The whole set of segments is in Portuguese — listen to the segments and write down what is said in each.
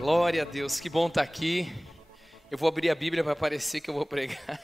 Glória a Deus, que bom estar aqui. Eu vou abrir a Bíblia para parecer que eu vou pregar.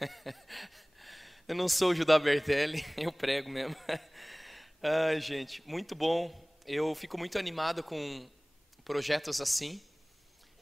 Eu não sou o Judá Bertelli, eu prego mesmo. Ai, gente, muito bom. Eu fico muito animado com projetos assim,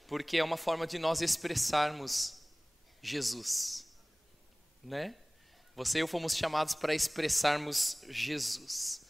porque é uma forma de nós expressarmos Jesus, né? Você e eu fomos chamados para expressarmos Jesus.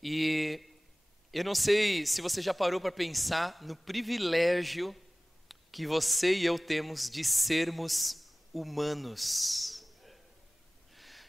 E eu não sei se você já parou para pensar no privilégio que você e eu temos de sermos humanos.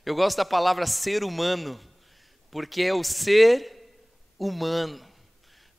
Eu gosto da palavra ser humano, porque é o ser humano,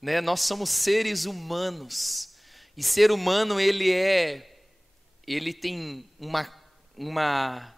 né? Nós somos seres humanos. E ser humano ele é ele tem uma uma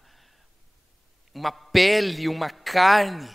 uma pele, uma carne.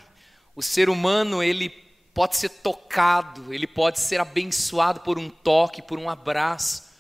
O ser humano ele pode ser tocado, ele pode ser abençoado por um toque, por um abraço.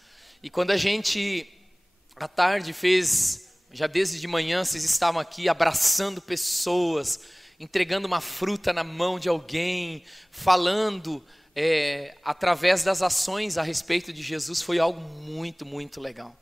E quando a gente, à tarde, fez, já desde de manhã, vocês estavam aqui abraçando pessoas, entregando uma fruta na mão de alguém, falando é, através das ações a respeito de Jesus, foi algo muito, muito legal.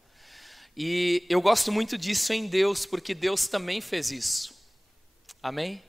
E eu gosto muito disso em Deus, porque Deus também fez isso. Amém?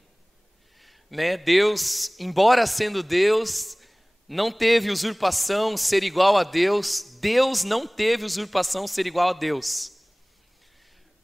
Né, Deus, embora sendo Deus, não teve usurpação ser igual a Deus. Deus não teve usurpação ser igual a Deus.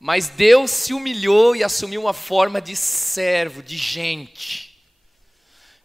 Mas Deus se humilhou e assumiu uma forma de servo, de gente.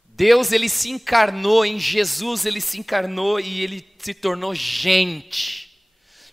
Deus ele se encarnou em Jesus, ele se encarnou e ele se tornou gente.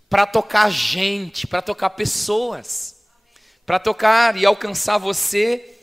Para tocar gente, para tocar pessoas. Para tocar e alcançar você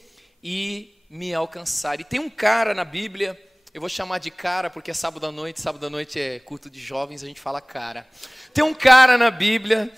e me alcançar. E tem um cara na Bíblia, eu vou chamar de cara porque é sábado à noite, sábado à noite é culto de jovens, a gente fala cara. Tem um cara na Bíblia,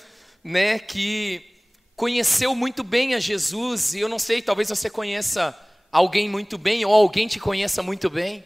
né, que conheceu muito bem a Jesus, e eu não sei, talvez você conheça alguém muito bem, ou alguém te conheça muito bem,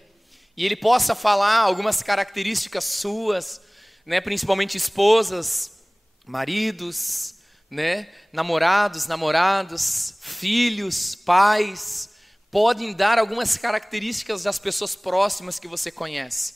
e ele possa falar algumas características suas, né, principalmente esposas, maridos, né, namorados, namoradas, filhos, pais, podem dar algumas características das pessoas próximas que você conhece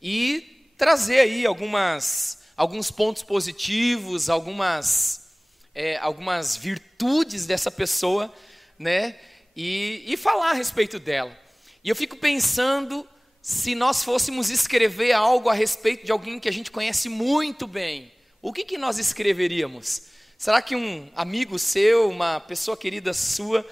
e trazer aí algumas, alguns pontos positivos, algumas, é, algumas virtudes dessa pessoa, né? E, e falar a respeito dela. E eu fico pensando se nós fôssemos escrever algo a respeito de alguém que a gente conhece muito bem, o que, que nós escreveríamos? Será que um amigo seu, uma pessoa querida sua,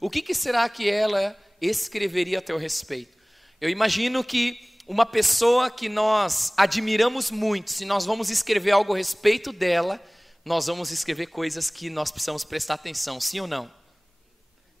o que, que será que ela escreveria a teu respeito? Eu imagino que uma pessoa que nós admiramos muito, se nós vamos escrever algo a respeito dela, nós vamos escrever coisas que nós precisamos prestar atenção, sim ou não?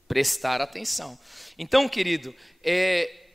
Prestar atenção. Então, querido, é,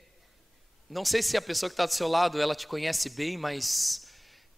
não sei se a pessoa que está do seu lado ela te conhece bem, mas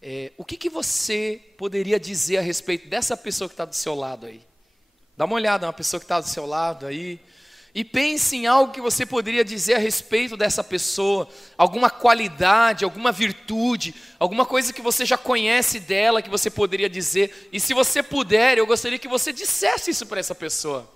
é, o que, que você poderia dizer a respeito dessa pessoa que está do seu lado aí? Dá uma olhada, uma pessoa que está do seu lado aí. E pense em algo que você poderia dizer a respeito dessa pessoa, alguma qualidade, alguma virtude, alguma coisa que você já conhece dela que você poderia dizer. E se você puder, eu gostaria que você dissesse isso para essa pessoa.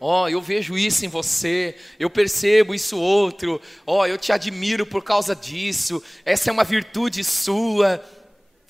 Ó, oh, eu vejo isso em você, eu percebo isso outro. Ó, oh, eu te admiro por causa disso. Essa é uma virtude sua.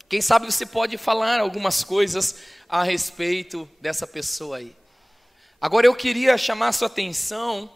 Quem sabe você pode falar algumas coisas a respeito dessa pessoa aí. Agora eu queria chamar sua atenção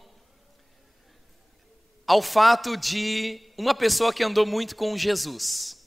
ao fato de uma pessoa que andou muito com Jesus.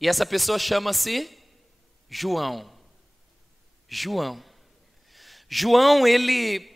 E essa pessoa chama-se João. João. João, ele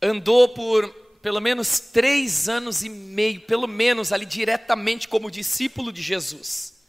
andou por pelo menos três anos e meio, pelo menos ali diretamente como discípulo de Jesus.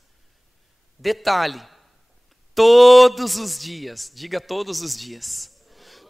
Detalhe, todos os dias, diga todos os dias,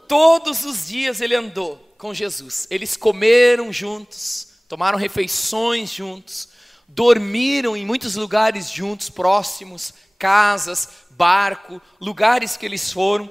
todos os dias ele andou com Jesus. Eles comeram juntos, tomaram refeições juntos, dormiram em muitos lugares juntos, próximos, casas, barco, lugares que eles foram.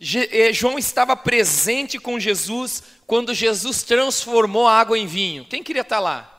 Eh, João estava presente com Jesus quando Jesus transformou a água em vinho. Quem queria estar lá?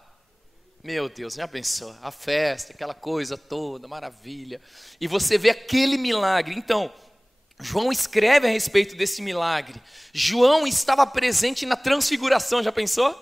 Meu Deus, já pensou? A festa, aquela coisa toda, maravilha. E você vê aquele milagre. Então, João escreve a respeito desse milagre. João estava presente na transfiguração, já pensou?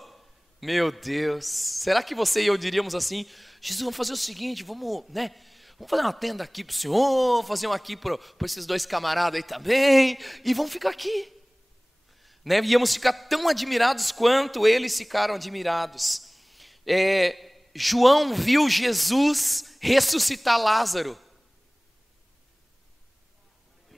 Meu Deus, será que você e eu diríamos assim: Jesus, vamos fazer o seguinte, vamos, né? Vamos fazer uma tenda aqui para o senhor, fazer uma aqui para esses dois camaradas aí também, e vamos ficar aqui. Né? Íamos ficar tão admirados quanto eles ficaram admirados. É, João viu Jesus ressuscitar Lázaro.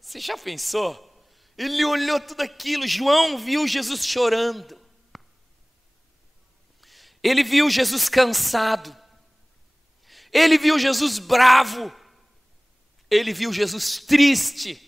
Você já pensou? Ele olhou tudo aquilo, João viu Jesus chorando. Ele viu Jesus cansado. Ele viu Jesus bravo. Ele viu Jesus triste.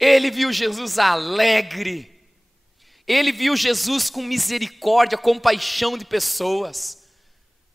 Ele viu Jesus alegre. Ele viu Jesus com misericórdia, compaixão de pessoas.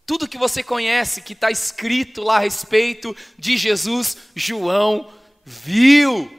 Tudo que você conhece, que está escrito lá a respeito de Jesus, João viu.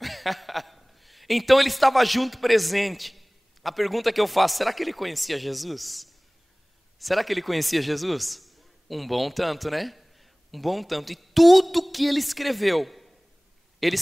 então ele estava junto, presente. A pergunta que eu faço: será que ele conhecia Jesus? Será que ele conhecia Jesus? Um bom tanto, né? Um bom tanto. E tudo que ele escreveu, ele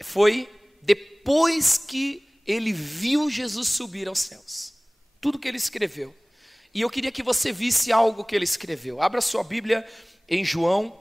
foi depois que ele viu Jesus subir aos céus. Tudo que ele escreveu. E eu queria que você visse algo que ele escreveu. Abra sua Bíblia em João,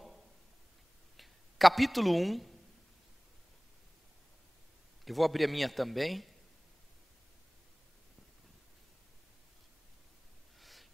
capítulo 1. Eu vou abrir a minha também.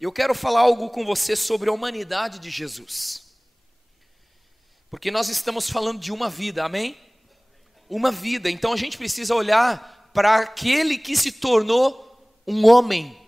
Eu quero falar algo com você sobre a humanidade de Jesus. Porque nós estamos falando de uma vida, amém? Uma vida. Então a gente precisa olhar para aquele que se tornou um homem,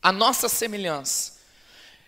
a nossa semelhança.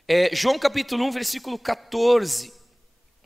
É, João capítulo 1, versículo 14,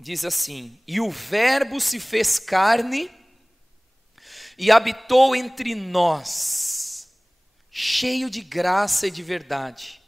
diz assim: E o Verbo se fez carne e habitou entre nós, cheio de graça e de verdade.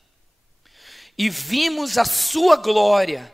E vimos a sua glória,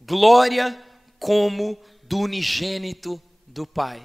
glória como do unigênito do Pai.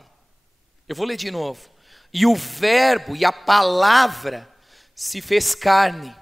Eu vou ler de novo. E o Verbo e a palavra se fez carne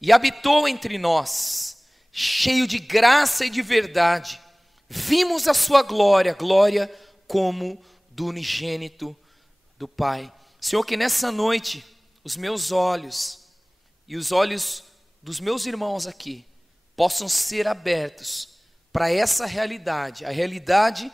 e habitou entre nós, cheio de graça e de verdade. Vimos a sua glória, glória como do unigênito do Pai. Senhor, que nessa noite os meus olhos e os olhos dos meus irmãos aqui possam ser abertos para essa realidade, a realidade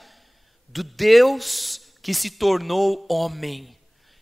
do Deus que se tornou homem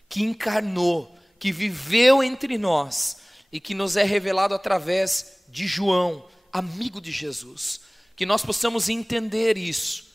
que encarnou, que viveu entre nós e que nos é revelado através de João, amigo de Jesus. Que nós possamos entender isso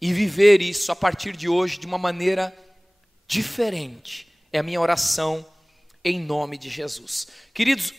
e viver isso a partir de hoje de uma maneira diferente. É a minha oração em nome de Jesus. Queridos,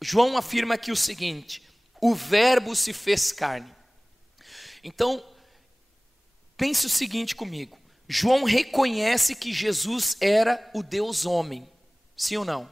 João afirma aqui o seguinte: o Verbo se fez carne. Então, pense o seguinte comigo: João reconhece que Jesus era o Deus homem. Sim ou não?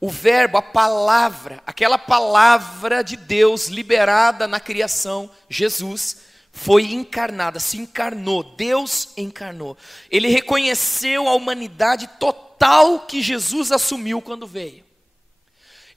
O verbo, a palavra, aquela palavra de Deus liberada na criação, Jesus, foi encarnada, se encarnou, Deus encarnou. Ele reconheceu a humanidade total que Jesus assumiu quando veio.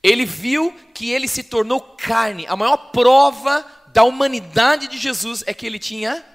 Ele viu que ele se tornou carne. A maior prova da humanidade de Jesus é que ele tinha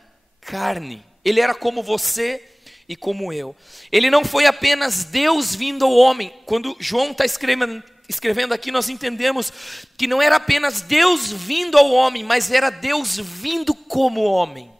carne. Ele era como você e como eu. Ele não foi apenas Deus vindo ao homem. Quando João está escrevendo, escrevendo aqui, nós entendemos que não era apenas Deus vindo ao homem, mas era Deus vindo como homem.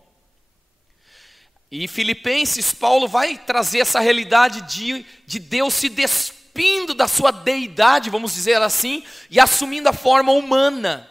E Filipenses, Paulo vai trazer essa realidade de, de Deus se despindo da sua deidade, vamos dizer assim, e assumindo a forma humana.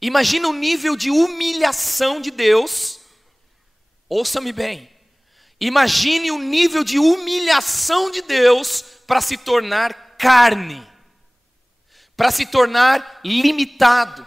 Imagina o nível de humilhação de Deus Ouça-me bem. Imagine o nível de humilhação de Deus para se tornar carne, para se tornar limitado.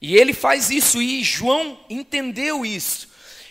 E ele faz isso, e João entendeu isso.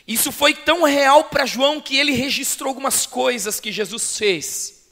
Isso foi tão real para João que ele registrou algumas coisas que Jesus fez.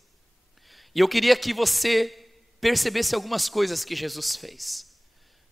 E eu queria que você percebesse algumas coisas que Jesus fez.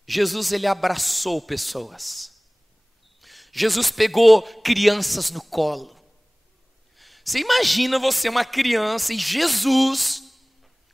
Jesus ele abraçou pessoas. Jesus pegou crianças no colo. Você imagina você uma criança e Jesus,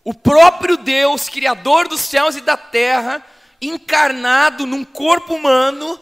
o próprio Deus, criador dos céus e da terra, encarnado num corpo humano,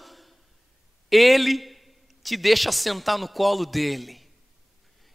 ele te deixa sentar no colo dele.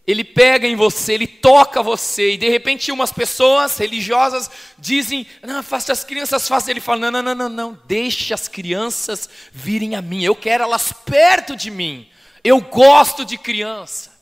Ele pega em você, ele toca você, e de repente umas pessoas religiosas dizem, não, faça as crianças, faça. Ele fala, não, não, não, não, não, deixe as crianças virem a mim, eu quero elas perto de mim, eu gosto de criança.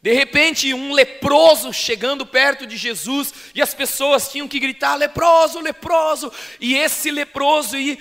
De repente, um leproso chegando perto de Jesus, e as pessoas tinham que gritar: leproso, leproso, e esse leproso, e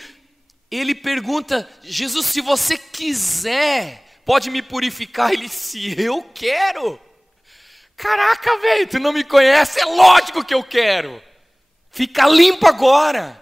ele pergunta: Jesus, se você quiser, pode me purificar? Ele, se eu quero. Caraca, velho, tu não me conhece? É lógico que eu quero. Fica limpo agora.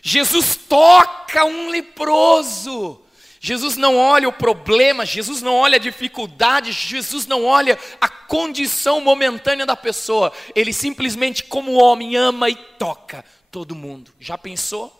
Jesus toca um leproso. Jesus não olha o problema, Jesus não olha a dificuldade, Jesus não olha a condição momentânea da pessoa. Ele simplesmente, como homem, ama e toca todo mundo. Já pensou?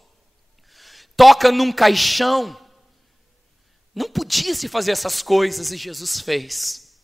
Toca num caixão, não podia se fazer essas coisas e Jesus fez.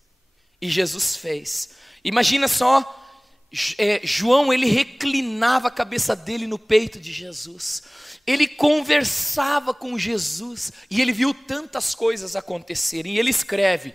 E Jesus fez. Imagina só, é, João, ele reclinava a cabeça dele no peito de Jesus. Ele conversava com Jesus e ele viu tantas coisas acontecerem. E ele escreve: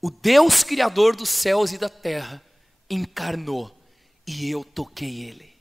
O Deus Criador dos céus e da terra encarnou e eu toquei ele.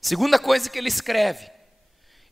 Segunda coisa que ele escreve: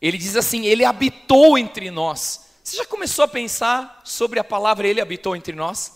ele diz assim: Ele habitou entre nós. Você já começou a pensar sobre a palavra Ele habitou entre nós?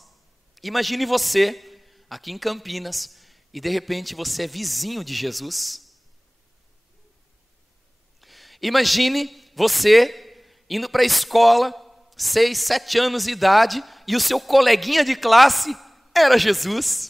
Imagine você, aqui em Campinas, e de repente você é vizinho de Jesus. Imagine você indo para a escola, seis, sete anos de idade, e o seu coleguinha de classe era Jesus.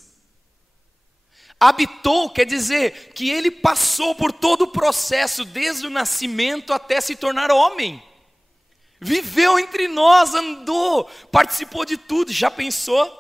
Habitou quer dizer que ele passou por todo o processo, desde o nascimento até se tornar homem. Viveu entre nós, andou, participou de tudo. Já pensou?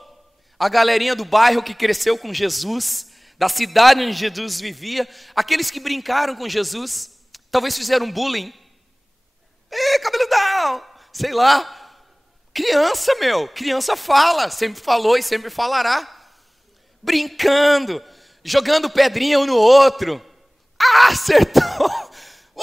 A galerinha do bairro que cresceu com Jesus, da cidade onde Jesus vivia, aqueles que brincaram com Jesus, talvez fizeram bullying. Ei, cabeludão! Sei lá. Criança, meu, criança fala, sempre falou e sempre falará. Brincando, jogando pedrinha um no outro. Ah, acertou!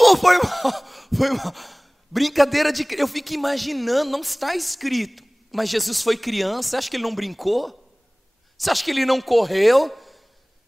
Oh, foi mal, foi mal. Brincadeira de. Eu fico imaginando, não está escrito. Mas Jesus foi criança, você acha que ele não brincou? Você acha que ele não correu?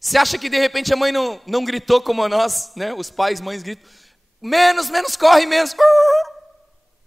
Você acha que de repente a mãe não, não gritou como nós, né? Os pais, mães gritam. Menos, menos, corre, menos.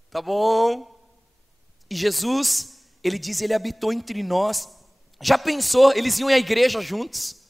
Tá bom. E Jesus, ele diz, ele habitou entre nós. Já pensou? Eles iam à igreja juntos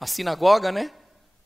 a sinagoga, né?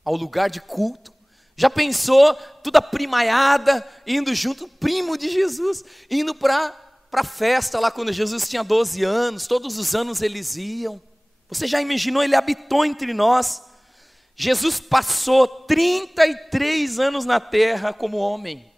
Ao lugar de culto. Já pensou, toda primaiada, indo junto, primo de Jesus, indo para a festa lá quando Jesus tinha 12 anos, todos os anos eles iam. Você já imaginou, ele habitou entre nós. Jesus passou 33 anos na terra como homem.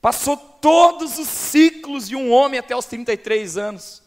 Passou todos os ciclos de um homem até os 33 anos.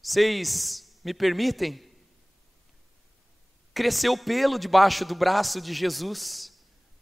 Vocês me permitem? Cresceu pelo debaixo do braço de Jesus,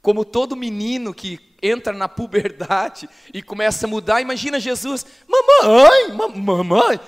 como todo menino que entra na puberdade e começa a mudar. Imagina Jesus, mamãe, mamãe,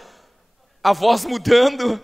a voz mudando.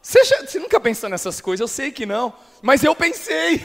Você, já, você nunca pensou nessas coisas? Eu sei que não, mas eu pensei.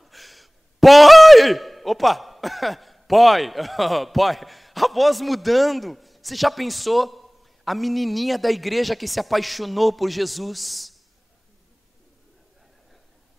pai, opa, pai, pai, a voz mudando. Você já pensou? A menininha da igreja que se apaixonou por Jesus.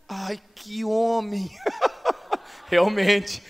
Ai, que homem! Realmente.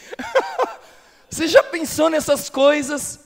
Você já pensou nessas coisas?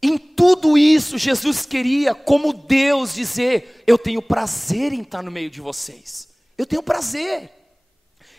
Em tudo isso, Jesus queria, como Deus, dizer: Eu tenho prazer em estar no meio de vocês. Eu tenho prazer.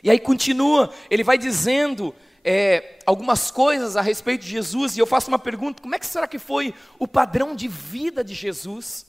E aí continua, ele vai dizendo é, algumas coisas a respeito de Jesus e eu faço uma pergunta: como é que será que foi o padrão de vida de Jesus?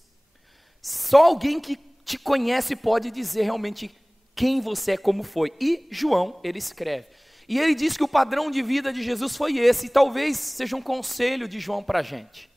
Só alguém que te conhece pode dizer realmente quem você é, como foi. E João, ele escreve. E ele diz que o padrão de vida de Jesus foi esse, e talvez seja um conselho de João para a gente.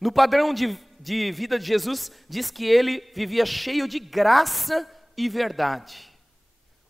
No padrão de, de vida de Jesus, diz que ele vivia cheio de graça e verdade.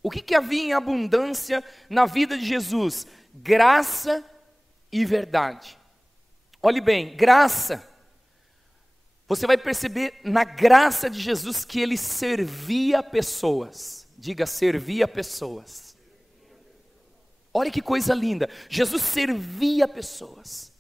O que, que havia em abundância na vida de Jesus? Graça e verdade. Olhe bem, graça. Você vai perceber na graça de Jesus que ele servia pessoas. Diga, servia pessoas. Olha que coisa linda. Jesus servia pessoas.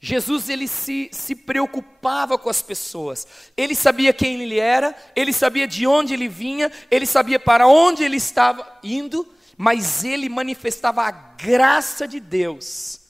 Jesus ele se, se preocupava com as pessoas. Ele sabia quem ele era, ele sabia de onde ele vinha, ele sabia para onde ele estava indo, mas ele manifestava a graça de Deus,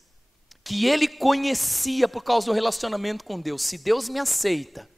que ele conhecia por causa do relacionamento com Deus. Se Deus me aceita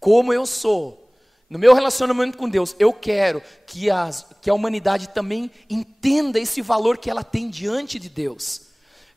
como eu sou, no meu relacionamento com Deus, eu quero que, as, que a humanidade também entenda esse valor que ela tem diante de Deus.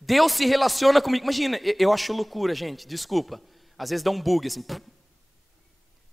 Deus se relaciona comigo. Imagina, eu acho loucura, gente, desculpa. Às vezes dá um bug assim.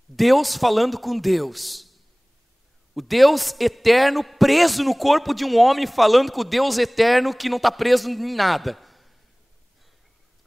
Deus falando com Deus. O Deus eterno preso no corpo de um homem, falando com o Deus eterno que não está preso em nada.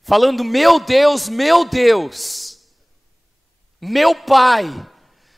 Falando, meu Deus, meu Deus, meu Pai,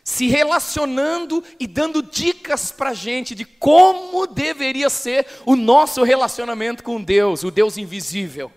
se relacionando e dando dicas para a gente de como deveria ser o nosso relacionamento com Deus, o Deus invisível.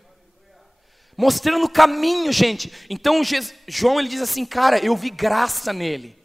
Mostrando o caminho, gente. Então João ele diz assim, cara, eu vi graça nele.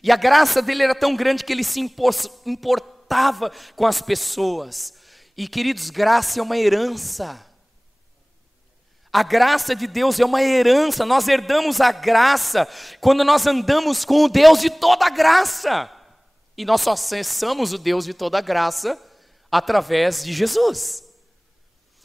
E a graça dele era tão grande que ele se importava com as pessoas. E queridos, graça é uma herança. A graça de Deus é uma herança, nós herdamos a graça quando nós andamos com o Deus de toda graça. E nós só acessamos o Deus de toda graça através de Jesus.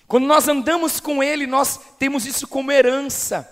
Quando nós andamos com Ele, nós temos isso como herança.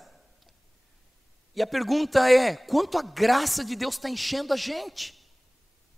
E a pergunta é: quanto a graça de Deus está enchendo a gente?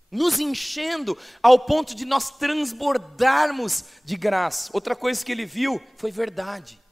Nos enchendo ao ponto de nós transbordarmos de graça. Outra coisa que ele viu foi verdade.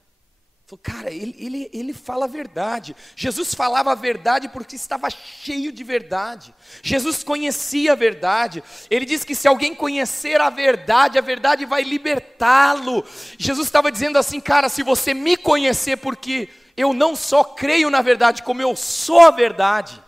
Cara, ele, ele, ele fala a verdade. Jesus falava a verdade porque estava cheio de verdade. Jesus conhecia a verdade. Ele disse que se alguém conhecer a verdade, a verdade vai libertá-lo. Jesus estava dizendo assim, cara, se você me conhecer, porque eu não só creio na verdade, como eu sou a verdade,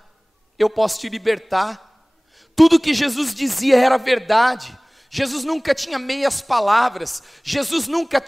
eu posso te libertar. Tudo que Jesus dizia era verdade. Jesus nunca tinha meias palavras. Jesus nunca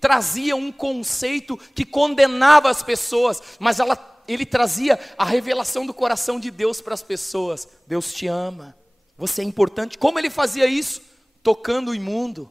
trazia um conceito que condenava as pessoas, mas ela, ele trazia a revelação do coração de Deus para as pessoas. Deus te ama, você é importante. Como ele fazia isso? Tocando o imundo,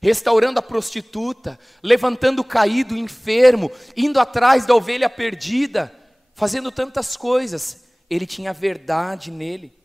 restaurando a prostituta, levantando o caído, o enfermo, indo atrás da ovelha perdida, fazendo tantas coisas. Ele tinha verdade nele.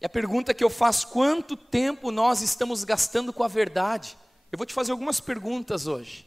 E a pergunta que eu faço: quanto tempo nós estamos gastando com a verdade? Eu vou te fazer algumas perguntas hoje.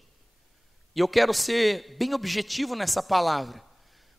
E eu quero ser bem objetivo nessa palavra,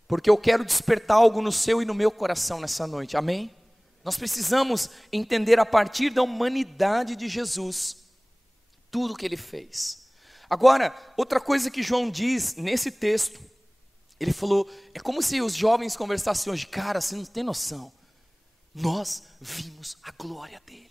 porque eu quero despertar algo no seu e no meu coração nessa noite. Amém? Nós precisamos entender a partir da humanidade de Jesus tudo o que ele fez. Agora, outra coisa que João diz nesse texto, ele falou, é como se os jovens conversassem hoje, cara, você não tem noção. Nós vimos a glória dele.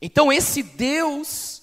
Então, esse Deus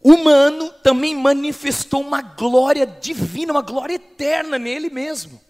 humano também manifestou uma glória divina, uma glória eterna nele mesmo.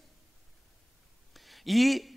E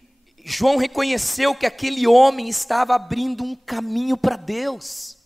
João reconheceu que aquele homem estava abrindo um caminho para Deus.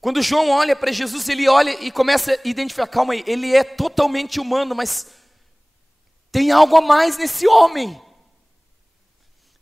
Quando João olha para Jesus, ele olha e começa a identificar: calma aí, ele é totalmente humano, mas tem algo a mais nesse homem.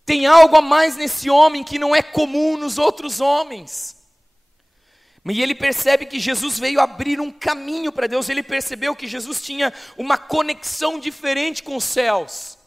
Tem algo a mais nesse homem que não é comum nos outros homens. E ele percebe que Jesus veio abrir um caminho para Deus, ele percebeu que Jesus tinha uma conexão diferente com os céus.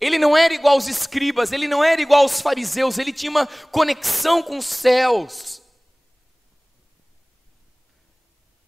Ele não era igual aos escribas, ele não era igual aos fariseus, ele tinha uma conexão com os céus.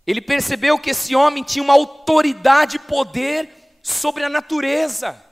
Ele percebeu que esse homem tinha uma autoridade e poder sobre a natureza.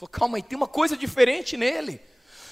Falou, calma aí, tem uma coisa diferente nele.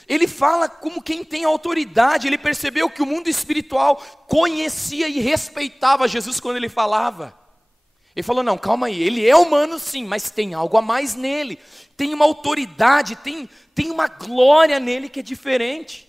Ele fala como quem tem autoridade, ele percebeu que o mundo espiritual conhecia e respeitava Jesus quando ele falava. Ele falou: não, calma aí, ele é humano sim, mas tem algo a mais nele, tem uma autoridade, tem, tem uma glória nele que é diferente.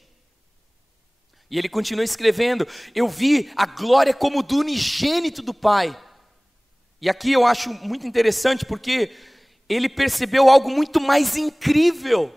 E ele continua escrevendo: Eu vi a glória como do unigênito do Pai. E aqui eu acho muito interessante porque ele percebeu algo muito mais incrível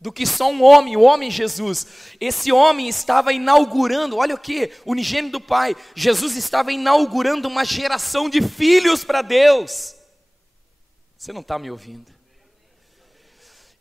do que só um homem, o homem Jesus. Esse homem estava inaugurando, olha o que, unigênito do Pai. Jesus estava inaugurando uma geração de filhos para Deus. Você não está me ouvindo?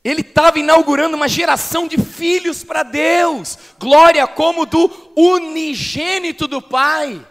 Ele estava inaugurando uma geração de filhos para Deus, glória como do unigênito do Pai.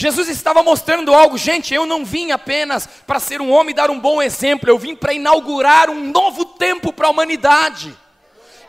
Jesus estava mostrando algo, gente. Eu não vim apenas para ser um homem e dar um bom exemplo, eu vim para inaugurar um novo tempo para a humanidade.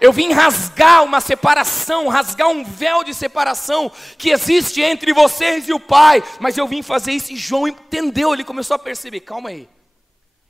Eu vim rasgar uma separação, rasgar um véu de separação que existe entre vocês e o Pai. Mas eu vim fazer isso e João entendeu, ele começou a perceber: calma aí,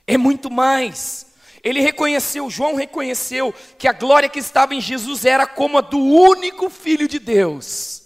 é muito mais. Ele reconheceu, João reconheceu que a glória que estava em Jesus era como a do único Filho de Deus.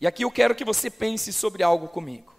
E aqui eu quero que você pense sobre algo comigo.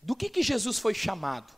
Do que, que Jesus foi chamado?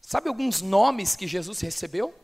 Sabe alguns nomes que Jesus recebeu?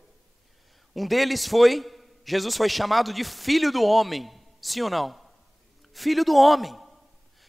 Um deles foi, Jesus foi chamado de Filho do Homem, sim ou não? Filho do Homem,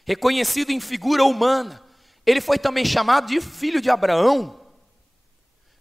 reconhecido em figura humana. Ele foi também chamado de Filho de Abraão.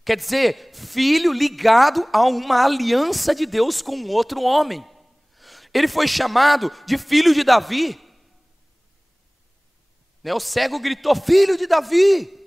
Quer dizer, filho ligado a uma aliança de Deus com outro homem. Ele foi chamado de filho de Davi. Né, o cego gritou: Filho de Davi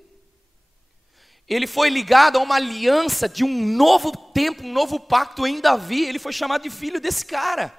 ele foi ligado a uma aliança de um novo tempo, um novo pacto em Davi. Ele foi chamado de filho desse cara.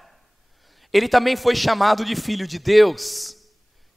Ele também foi chamado de filho de Deus.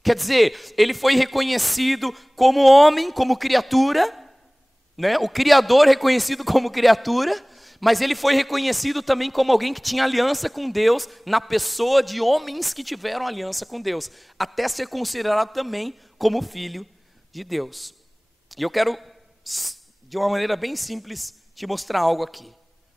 Quer dizer, ele foi reconhecido como homem, como criatura, né? o Criador reconhecido como criatura, mas ele foi reconhecido também como alguém que tinha aliança com Deus, na pessoa de homens que tiveram aliança com Deus, até ser considerado também como filho de Deus. E eu quero de uma maneira bem simples, te mostrar algo aqui.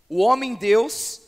O homem Deus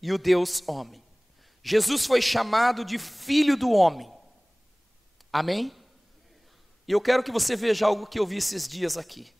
e o Deus homem. Jesus foi chamado de filho do homem. Amém? E eu quero que você veja algo que eu vi esses dias aqui.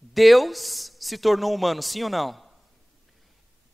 Deus se tornou humano, sim ou não?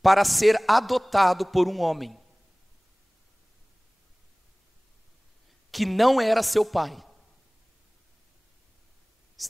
Para ser adotado por um homem que não era seu pai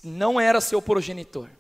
não era seu progenitor.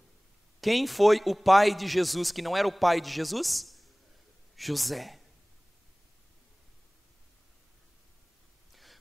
Quem foi o pai de Jesus que não era o pai de Jesus? José.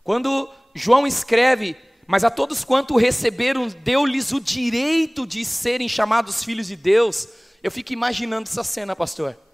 Quando João escreve, mas a todos quanto receberam, deu-lhes o direito de serem chamados filhos de Deus, eu fico imaginando essa cena, pastor.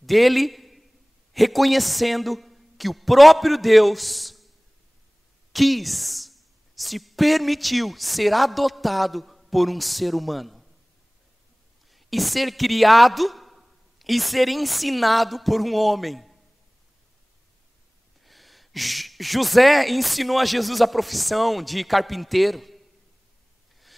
Dele reconhecendo que o próprio Deus quis se permitiu ser adotado por um ser humano e ser criado e ser ensinado por um homem. José ensinou a Jesus a profissão de carpinteiro.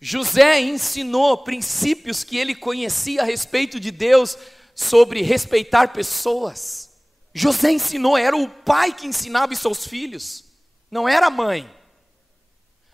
José ensinou princípios que ele conhecia a respeito de Deus sobre respeitar pessoas. José ensinou, era o pai que ensinava os seus filhos, não era a mãe.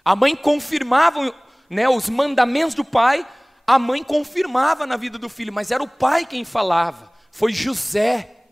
A mãe confirmava né, os mandamentos do pai, a mãe confirmava na vida do filho, mas era o pai quem falava, foi José.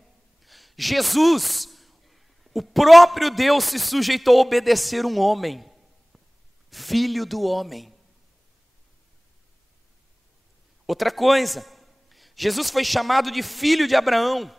Jesus, o próprio Deus se sujeitou a obedecer um homem, filho do homem. Outra coisa, Jesus foi chamado de filho de Abraão,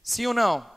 sim ou não?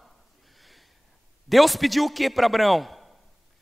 Deus pediu o que para Abraão?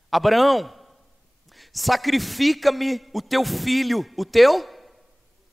Abraão, Sacrifica-me o teu filho, o teu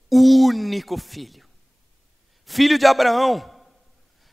único filho, filho de Abraão,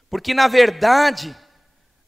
porque na verdade,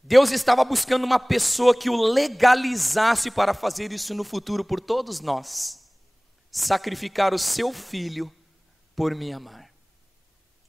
Deus estava buscando uma pessoa que o legalizasse para fazer isso no futuro por todos nós sacrificar o seu filho por me amar.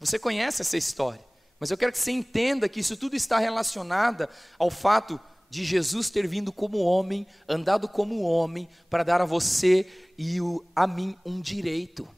Você conhece essa história, mas eu quero que você entenda que isso tudo está relacionado ao fato de Jesus ter vindo como homem, andado como homem, para dar a você e a mim um direito.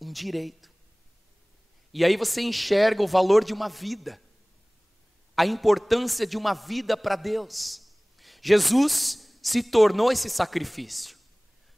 Um direito. E aí você enxerga o valor de uma vida, a importância de uma vida para Deus. Jesus se tornou esse sacrifício.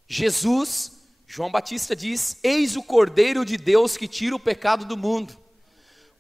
Jesus, João Batista diz: Eis o Cordeiro de Deus que tira o pecado do mundo.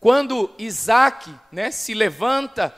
Quando Isaac né, se levanta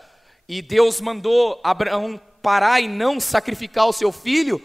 e Deus mandou Abraão parar e não sacrificar o seu filho,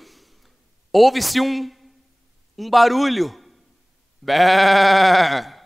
houve-se um, um barulho. Bé!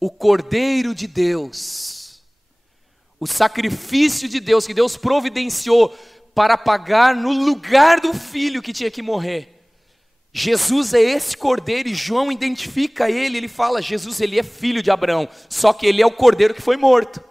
O Cordeiro de Deus, o sacrifício de Deus que Deus providenciou para pagar no lugar do filho que tinha que morrer. Jesus é esse cordeiro e João identifica ele, ele fala: Jesus, ele é filho de Abraão, só que ele é o cordeiro que foi morto.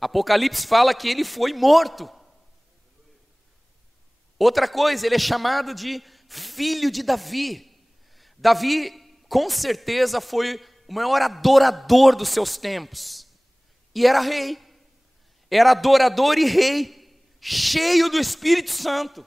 Apocalipse fala que ele foi morto. Outra coisa, ele é chamado de filho de Davi. Davi, com certeza, foi o maior adorador dos seus tempos. E era rei. Era adorador e rei, cheio do Espírito Santo.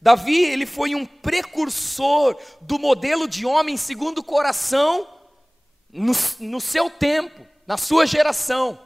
Davi, ele foi um precursor do modelo de homem segundo o coração no, no seu tempo, na sua geração.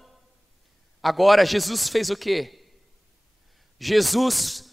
Agora, Jesus fez o quê? Jesus,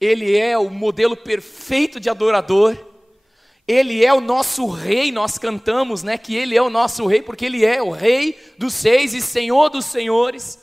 ele é o modelo perfeito de adorador. Ele é o nosso rei, nós cantamos, né, que ele é o nosso rei porque ele é o rei dos seis e senhor dos senhores.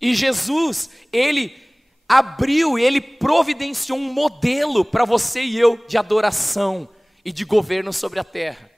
E Jesus, ele abriu, ele providenciou um modelo para você e eu de adoração e de governo sobre a terra.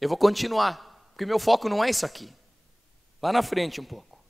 Eu vou continuar, porque meu foco não é isso aqui. Lá na frente um pouco.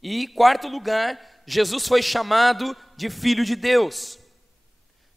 E quarto lugar, Jesus foi chamado de filho de Deus.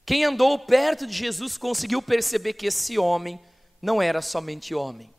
Quem andou perto de Jesus conseguiu perceber que esse homem não era somente homem,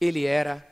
ele era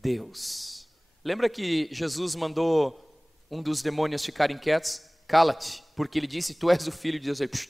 Deus. Lembra que Jesus mandou um dos demônios ficarem quietos, cala-te, porque ele disse: Tu és o filho de Deus. Aí, psh,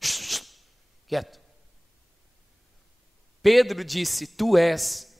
psh, psh, quieto. Pedro disse: Tu és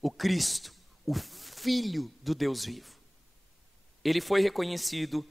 o Cristo, o Filho do Deus vivo. Ele foi reconhecido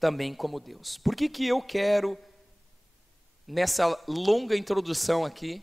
também como Deus. Por que, que eu quero, nessa longa introdução aqui,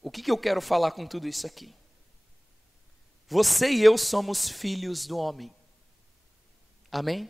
o que, que eu quero falar com tudo isso aqui? Você e eu somos filhos do homem. Amém?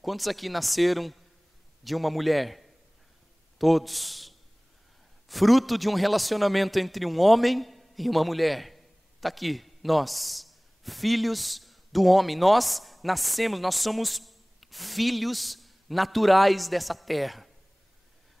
Quantos aqui nasceram de uma mulher? Todos. Fruto de um relacionamento entre um homem e uma mulher. Está aqui, nós, filhos do homem. Nós nascemos, nós somos filhos naturais dessa terra.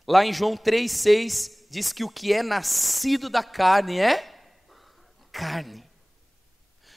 Lá em João 3,6 diz que o que é nascido da carne é carne.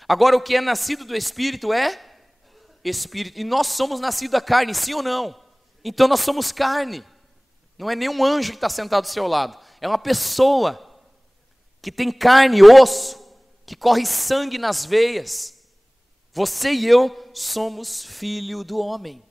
Agora, o que é nascido do espírito é espírito. E nós somos nascidos da carne, sim ou não? Então nós somos carne. Não é nenhum anjo que está sentado do seu lado. É uma pessoa que tem carne, osso, que corre sangue nas veias. Você e eu somos filho do homem.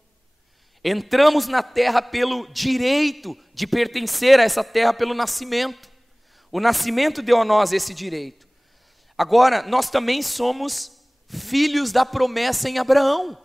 Entramos na terra pelo direito de pertencer a essa terra pelo nascimento. O nascimento deu a nós esse direito. Agora, nós também somos filhos da promessa em Abraão.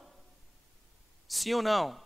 Sim ou não?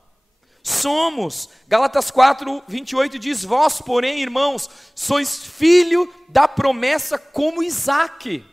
Somos. Gálatas 4, 28 diz: Vós, porém, irmãos, sois filho da promessa como Isaac.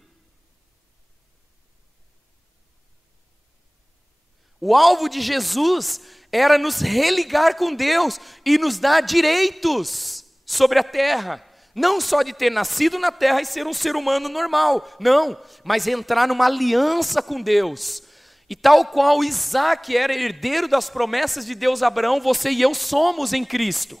O alvo de Jesus era nos religar com Deus e nos dar direitos sobre a terra. Não só de ter nascido na terra e ser um ser humano normal, não, mas entrar numa aliança com Deus. E tal qual Isaac era herdeiro das promessas de Deus a Abraão, você e eu somos em Cristo.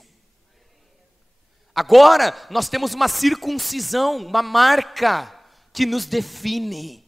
Agora nós temos uma circuncisão, uma marca que nos define.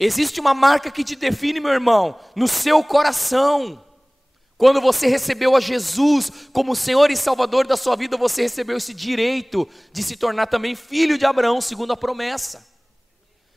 Existe uma marca que te define, meu irmão, no seu coração. Quando você recebeu a Jesus como Senhor e Salvador da sua vida, você recebeu esse direito de se tornar também filho de Abraão, segundo a promessa.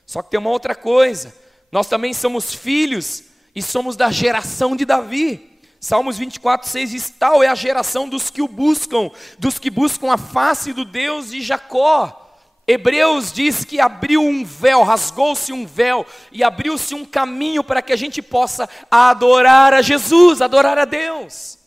Só que tem uma outra coisa: nós também somos filhos e somos da geração de Davi. Salmos 24, 6 diz: Tal é a geração dos que o buscam, dos que buscam a face do Deus de Jacó. Hebreus diz que abriu um véu, rasgou-se um véu e abriu-se um caminho para que a gente possa adorar a Jesus, adorar a Deus.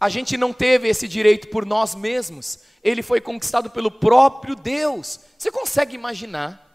A gente não teve esse direito por nós mesmos, ele foi conquistado pelo próprio Deus. Você consegue imaginar?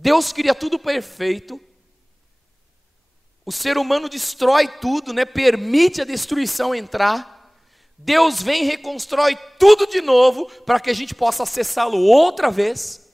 Deus cria tudo perfeito, o ser humano destrói tudo, né? permite a destruição entrar. Deus vem e reconstrói tudo de novo para que a gente possa acessá-lo outra vez.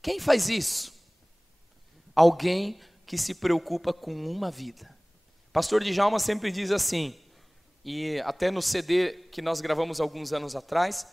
Quem faz isso? Alguém que se preocupa com uma vida. Pastor Djalma sempre diz assim, e até no CD que nós gravamos alguns anos atrás,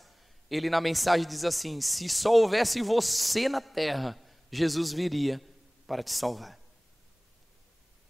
ele na mensagem diz assim: se só houvesse você na terra, Jesus viria para te salvar.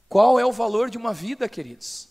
Qual é o valor de uma vida, queridos?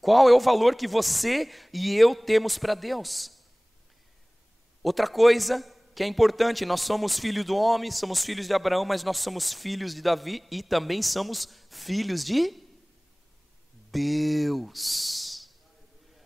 Qual é o valor que você e eu temos para Deus? Outra coisa que é importante, nós somos filhos do homem, somos filhos de Abraão, mas nós somos filhos de Davi e também somos filhos de Deus.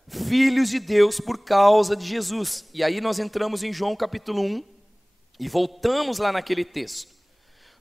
Filhos de Deus por causa de Jesus. E aí nós entramos em João capítulo 1 e voltamos lá naquele texto.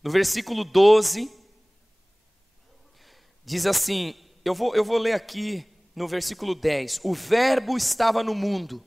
No versículo 12, diz assim: eu vou, eu vou ler aqui no versículo 10: O Verbo estava no mundo,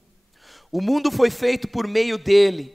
o mundo foi feito por meio dele,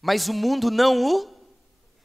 mas o mundo não o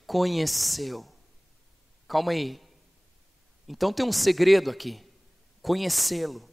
conheceu. Calma aí. Então tem um segredo aqui: conhecê-lo.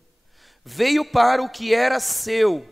Veio para o que era seu,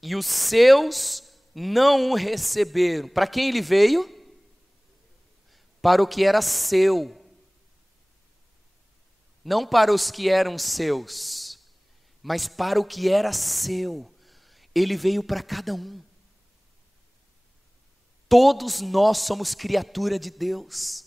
e os seus não o receberam. Para quem ele veio? Para o que era seu, não para os que eram seus, mas para o que era seu. Ele veio para cada um. Todos nós somos criatura de Deus.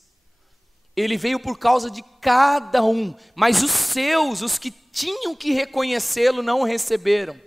Ele veio por causa de cada um, mas os seus, os que tinham que reconhecê-lo, não o receberam.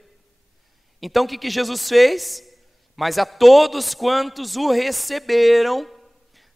Então o que, que Jesus fez? Mas a todos quantos o receberam,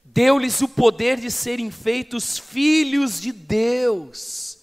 deu-lhes o poder de serem feitos filhos de Deus.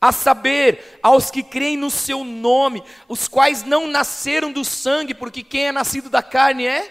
A saber, aos que creem no seu nome, os quais não nasceram do sangue, porque quem é nascido da carne é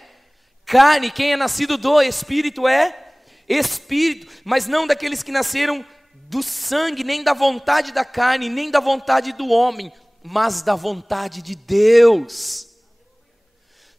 carne, quem é nascido do espírito é espírito, mas não daqueles que nasceram do sangue, nem da vontade da carne, nem da vontade do homem, mas da vontade de Deus.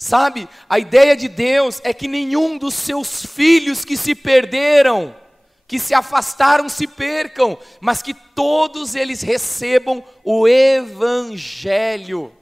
Sabe, a ideia de Deus é que nenhum dos seus filhos que se perderam, que se afastaram, se percam, mas que todos eles recebam o Evangelho. O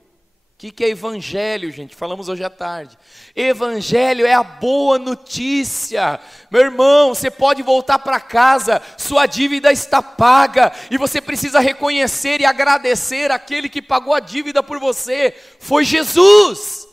que, que é evangelho, gente? Falamos hoje à tarde. Evangelho é a boa notícia. Meu irmão, você pode voltar para casa, sua dívida está paga, e você precisa reconhecer e agradecer aquele que pagou a dívida por você. Foi Jesus.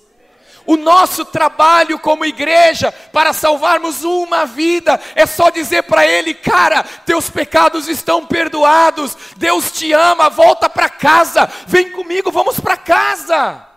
O nosso trabalho como igreja para salvarmos uma vida é só dizer para Ele, cara, teus pecados estão perdoados, Deus te ama, volta para casa, vem comigo, vamos para casa.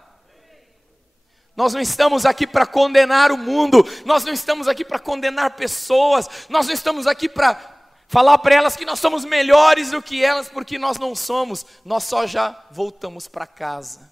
Nós não estamos aqui para condenar o mundo, nós não estamos aqui para condenar pessoas, nós não estamos aqui para falar para elas que nós somos melhores do que elas, porque nós não somos, nós só já voltamos para casa.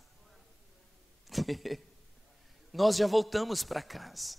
nós já voltamos para casa.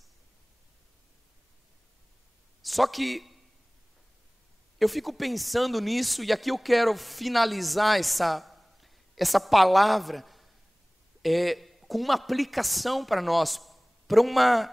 Só que eu fico pensando nisso, e aqui eu quero finalizar essa, essa palavra é, com uma aplicação para nós, para uma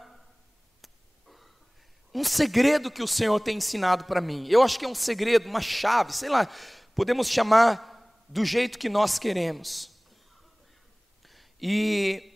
um segredo que o Senhor tem ensinado para mim. Eu acho que é um segredo, uma chave, sei lá, podemos chamar do jeito que nós queremos. E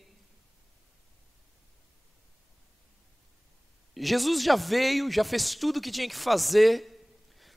Jesus já veio, já fez tudo o que tinha que fazer,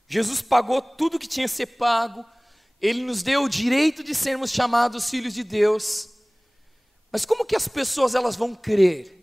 Jesus pagou tudo o que tinha que ser pago, Ele nos deu o direito de sermos chamados filhos de Deus. Mas como que as pessoas elas vão crer?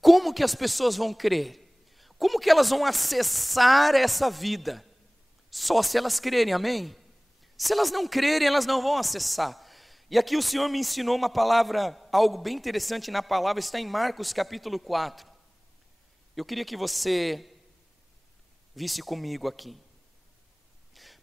Como que as pessoas vão crer? Como que elas vão acessar essa vida? Só se elas crerem, amém? Se elas não crerem, elas não vão acessar. E aqui o Senhor me ensinou uma palavra, algo bem interessante na palavra, está em Marcos capítulo 4. Eu queria que você visse comigo aqui.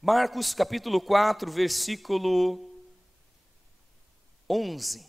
Marcos capítulo 4, versículo 11.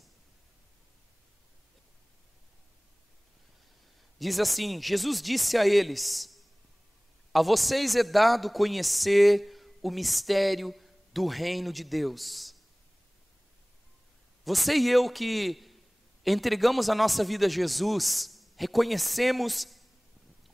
Diz assim: Jesus disse a eles: A vocês é dado conhecer o mistério do reino de Deus. Você e eu que entregamos a nossa vida a Jesus, reconhecemos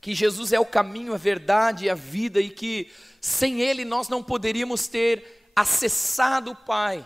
que Jesus é o caminho, a verdade e a vida e que sem Ele nós não poderíamos ter acessado o Pai.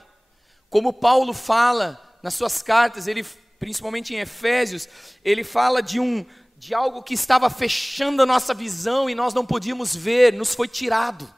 Como Paulo fala nas suas cartas, ele principalmente em Efésios, ele fala de um de algo que estava fechando a nossa visão e nós não podíamos ver, nos foi tirado.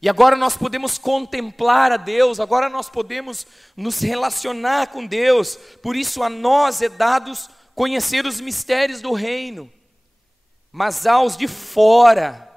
E agora nós podemos contemplar a Deus, agora nós podemos nos relacionar com Deus. Por isso a nós é dados conhecer os mistérios do reino. Mas aos de fora,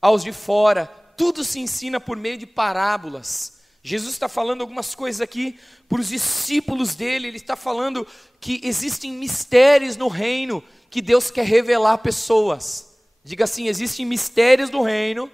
aos de fora, tudo se ensina por meio de parábolas. Jesus está falando algumas coisas aqui para os discípulos dele, ele está falando que existem mistérios no reino que Deus quer revelar a pessoas. Diga assim: existem mistérios no reino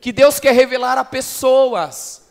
que Deus quer revelar a pessoas.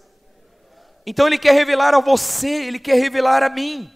Então Ele quer revelar a você, Ele quer revelar a mim.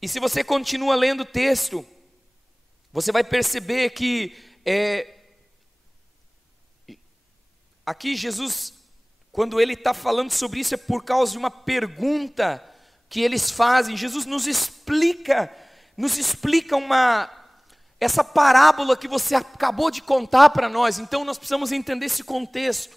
E se você continua lendo o texto, você vai perceber que é, aqui Jesus quando ele está falando sobre isso, é por causa de uma pergunta que eles fazem. Jesus nos explica, nos explica uma essa parábola que você acabou de contar para nós. Então nós precisamos entender esse contexto.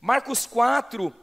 Marcos 4,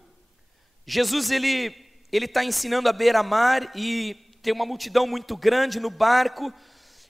Jesus ele ele está ensinando a beira-mar e tem uma multidão muito grande no barco.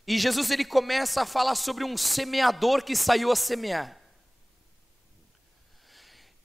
E Jesus ele começa a falar sobre um semeador que saiu a semear.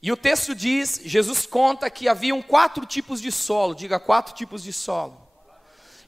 E o texto diz, Jesus conta que haviam quatro tipos de solo, diga quatro tipos de solo.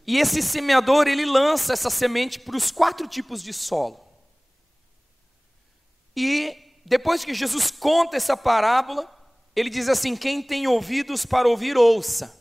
E esse semeador, ele lança essa semente para os quatro tipos de solo. E depois que Jesus conta essa parábola, ele diz assim: quem tem ouvidos para ouvir, ouça.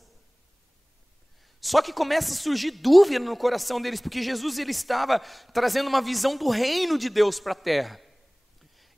Só que começa a surgir dúvida no coração deles, porque Jesus ele estava trazendo uma visão do reino de Deus para a terra.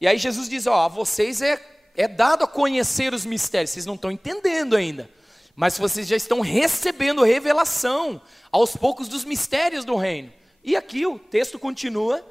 E aí Jesus diz: Ó, vocês é é dado a conhecer os mistérios, vocês não estão entendendo ainda, mas vocês já estão recebendo revelação aos poucos dos mistérios do reino. E aqui o texto continua,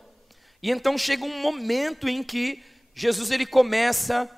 e então chega um momento em que Jesus ele começa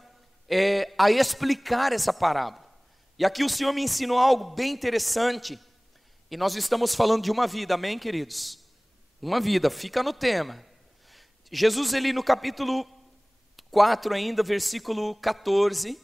é, a explicar essa parábola. E aqui o Senhor me ensinou algo bem interessante, e nós estamos falando de uma vida, amém, queridos? Uma vida, fica no tema. Jesus, ele no capítulo 4 ainda, versículo 14,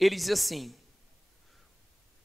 ele diz assim: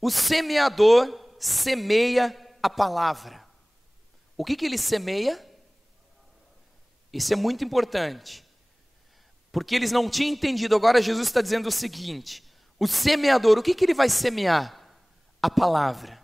O semeador semeia a palavra. O que, que ele semeia? Isso é muito importante. Porque eles não tinham entendido, agora Jesus está dizendo o seguinte: o semeador, o que, que ele vai semear? A palavra.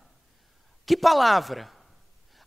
Que palavra?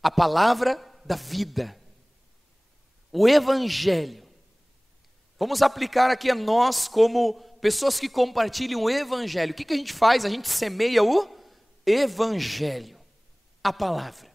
A palavra da vida. O Evangelho. Vamos aplicar aqui a nós como pessoas que compartilham o Evangelho. O que, que a gente faz? A gente semeia o Evangelho, a palavra.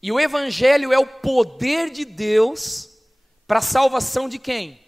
E o Evangelho é o poder de Deus para a salvação de quem?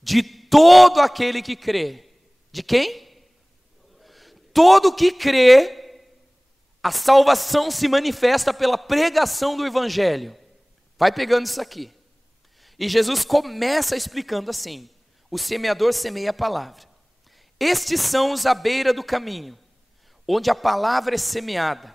De todo aquele que crê. De quem? Todo que crê, a salvação se manifesta pela pregação do Evangelho. Vai pegando isso aqui. E Jesus começa explicando assim: o semeador semeia a palavra. Estes são os à beira do caminho, onde a palavra é semeada.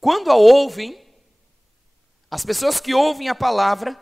Quando a ouvem, as pessoas que ouvem a palavra,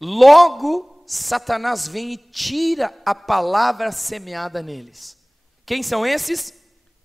logo Satanás vem e tira a palavra semeada neles. Quem são esses?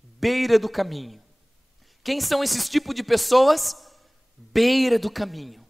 Beira do caminho. Quem são esses tipos de pessoas? Beira do caminho.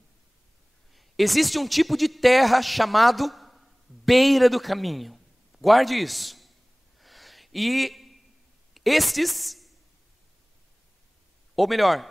Existe um tipo de terra chamado beira do caminho. Guarde isso. E estes, ou melhor,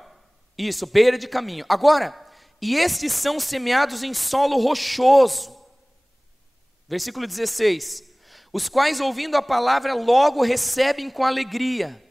isso, beira de caminho. Agora, e estes são semeados em solo rochoso. Versículo 16. Os quais, ouvindo a palavra, logo recebem com alegria.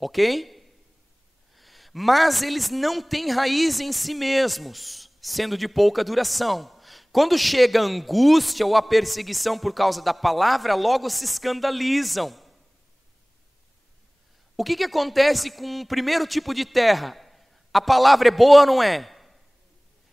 Ok? Mas eles não têm raiz em si mesmos sendo de pouca duração. Quando chega a angústia ou a perseguição por causa da palavra, logo se escandalizam. O que, que acontece com o primeiro tipo de terra? A palavra é boa ou não é?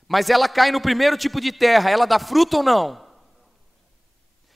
Mas ela cai no primeiro tipo de terra, ela dá fruto ou não?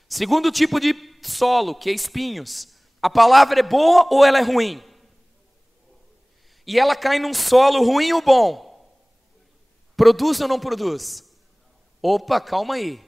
Segundo tipo de solo, que é espinhos. A palavra é boa ou ela é ruim? E ela cai num solo ruim ou bom? Produz ou não produz? Opa, calma aí.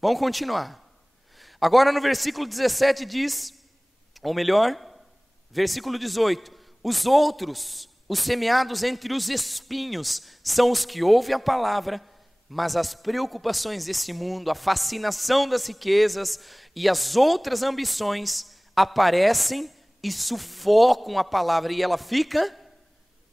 Vamos continuar. Agora no versículo 17 diz, ou melhor, versículo 18: Os outros, os semeados entre os espinhos, são os que ouvem a palavra, mas as preocupações desse mundo, a fascinação das riquezas e as outras ambições aparecem e sufocam a palavra e ela fica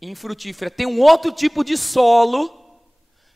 infrutífera. Tem um outro tipo de solo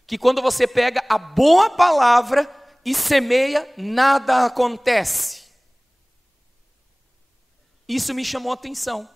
que quando você pega a boa palavra, e semeia, nada acontece. Isso me chamou a atenção.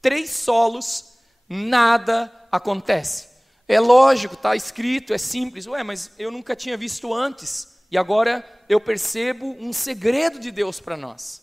Três solos, nada acontece. É lógico, está escrito, é simples. Ué, mas eu nunca tinha visto antes. E agora eu percebo um segredo de Deus para nós.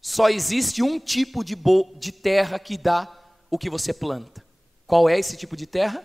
Só existe um tipo de, de terra que dá o que você planta. Qual é esse tipo de terra?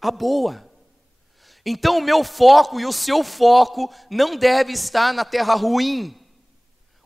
A boa. Então o meu foco e o seu foco não deve estar na terra ruim,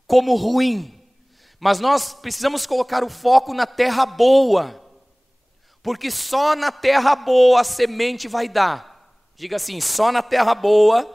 como ruim. Mas nós precisamos colocar o foco na terra boa. Porque só na terra boa a semente vai dar. Diga assim, só na terra boa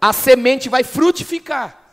a semente vai frutificar.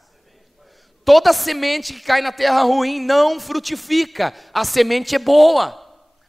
Toda semente que cai na terra ruim não frutifica. A semente é boa.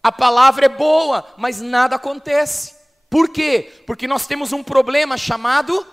A palavra é boa, mas nada acontece. Por quê? Porque nós temos um problema chamado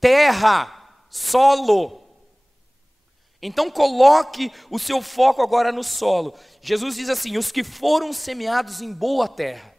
terra, solo. Então coloque o seu foco agora no solo. Jesus diz assim: os que foram semeados em boa terra,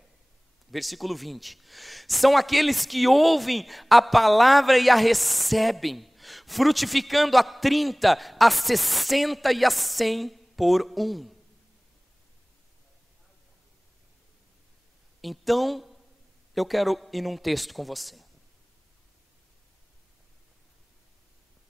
versículo 20, são aqueles que ouvem a palavra e a recebem, frutificando a 30, a 60 e a 100 por um. Então, eu quero ir num texto com você.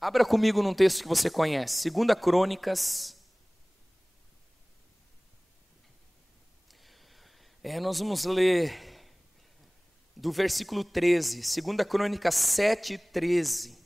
Abra comigo num texto que você conhece, Segunda Crônicas. É, nós vamos ler do versículo 13, Segunda Crônica 7, 13.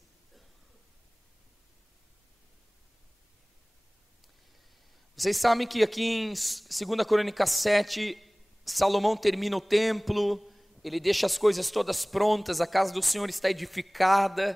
Vocês sabem que aqui em 2 Crônica 7, Salomão termina o templo, ele deixa as coisas todas prontas, a casa do Senhor está edificada,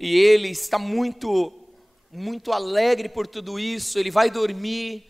e ele está muito, muito alegre por tudo isso. Ele vai dormir,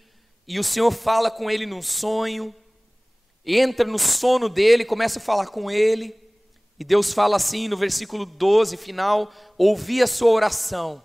e o Senhor fala com ele num sonho, entra no sono dele, começa a falar com ele, e Deus fala assim no versículo 12, final: Ouvi a sua oração.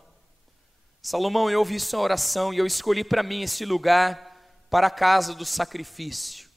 Salomão, eu ouvi sua oração e eu escolhi para mim esse lugar para a casa do sacrifício.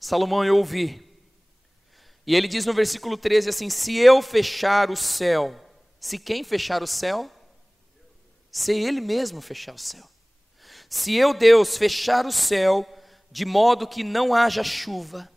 Salomão, eu ouvi. E ele diz no versículo 13 assim: Se eu fechar o céu, se quem fechar o céu? Se ele mesmo fechar o céu. Se eu, Deus, fechar o céu, de modo que não haja chuva,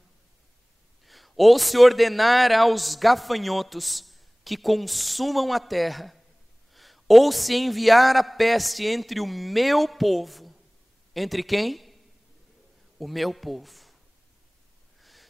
ou se ordenar aos gafanhotos que consumam a terra, ou se enviar a peste entre o meu povo, entre quem? O meu povo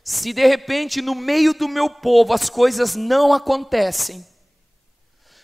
se de repente no meio do meu povo as coisas não acontecem,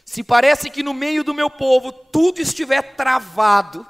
se parece que no meio do meu povo tudo estiver travado,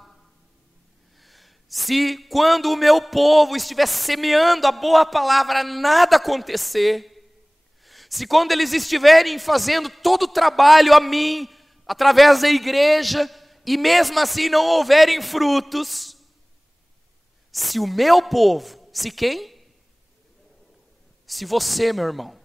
se quando o meu povo estiver semeando a boa palavra nada acontecer, se quando eles estiverem fazendo todo o trabalho a mim, através da igreja, e mesmo assim não houverem frutos, se o meu povo, se quem? Se você, meu irmão,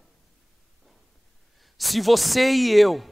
se você e eu,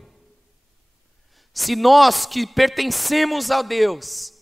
se nós que pertencemos a Deus,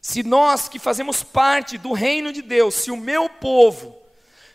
se nós que fazemos parte do reino de Deus, se o meu povo,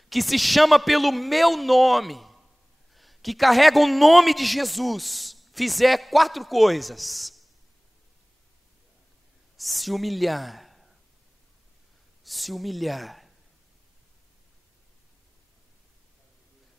que se chama pelo meu nome, que carrega o nome de Jesus, fizer quatro coisas: se humilhar, se humilhar,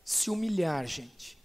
se humilhar, gente.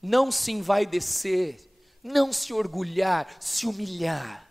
Não se envaidecer, não se orgulhar, se humilhar.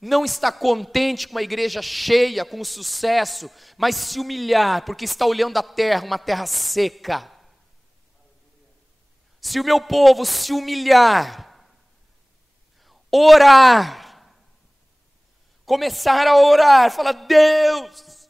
Não está contente com uma igreja cheia, com sucesso, mas se humilhar, porque está olhando a terra, uma terra seca. Se o meu povo se humilhar, orar, começar a orar, falar: Deus,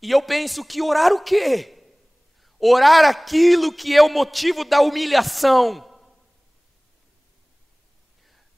E eu penso que orar o quê? Orar aquilo que é o motivo da humilhação.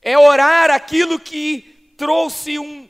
É orar aquilo que trouxe um,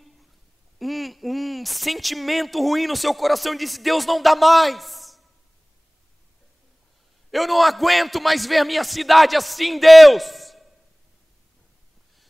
um, um sentimento ruim no seu coração e disse: Deus não dá mais. Eu não aguento mais ver minha cidade assim, Deus.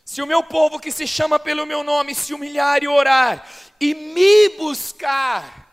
Se o meu povo que se chama pelo meu nome se humilhar e orar e me buscar,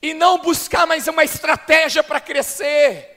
e não buscar mais uma estratégia para crescer,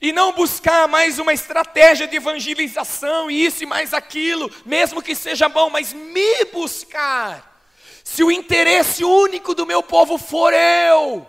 e não buscar mais uma estratégia de evangelização, e isso e mais aquilo, mesmo que seja bom, mas me buscar. Se o interesse único do meu povo for eu,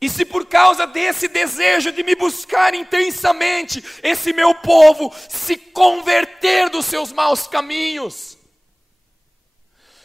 E se por causa desse desejo de me buscar intensamente, esse meu povo se converter dos seus maus caminhos,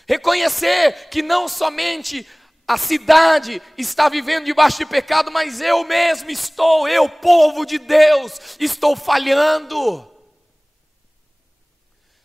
reconhecer que não somente a cidade está vivendo debaixo de pecado, mas eu mesmo estou, eu, povo de Deus, estou falhando.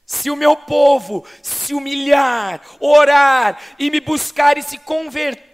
Se o meu povo se humilhar, orar e me buscar e se converter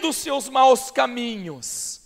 dos seus maus caminhos,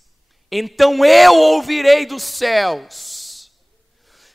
então eu ouvirei dos céus,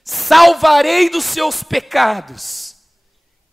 salvarei dos seus pecados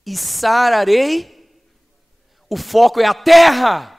e sararei. O foco é a terra.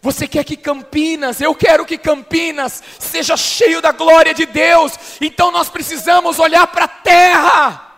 Você quer que Campinas, eu quero que Campinas seja cheio da glória de Deus. Então nós precisamos olhar para a terra.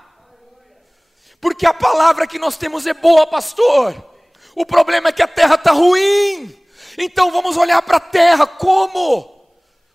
Porque a palavra que nós temos é boa, pastor. O problema é que a terra está ruim. Então vamos olhar para a terra como?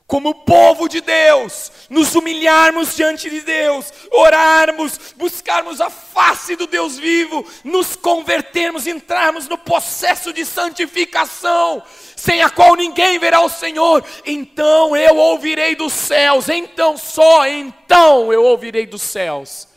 como povo de Deus, nos humilharmos diante de Deus, orarmos, buscarmos a face do Deus vivo, nos convertermos, entrarmos no processo de santificação, sem a qual ninguém verá o Senhor, então eu ouvirei dos céus, então só então eu ouvirei dos céus,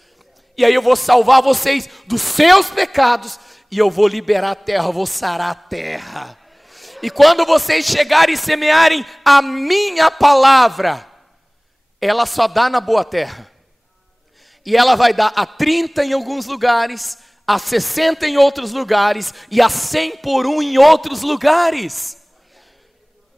e aí eu vou salvar vocês dos seus pecados, e eu vou liberar a terra, vou sarar a terra. E quando vocês chegarem e semearem a minha palavra, ela só dá na boa terra. E ela vai dar a 30 em alguns lugares, a 60 em outros lugares e a 100 por um em outros lugares.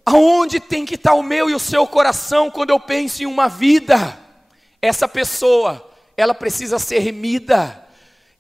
Aonde tem que estar o meu e o seu coração quando eu penso em uma vida? Essa pessoa, ela precisa ser remida.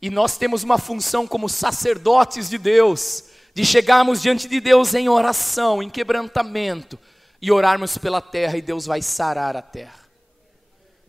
E nós temos uma função como sacerdotes de Deus de chegarmos diante de Deus em oração, em quebrantamento, e orarmos pela terra e Deus vai sarar a terra.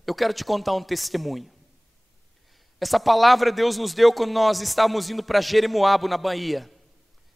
Eu quero te contar um testemunho. Essa palavra Deus nos deu quando nós estávamos indo para Jeremoabo, na Bahia,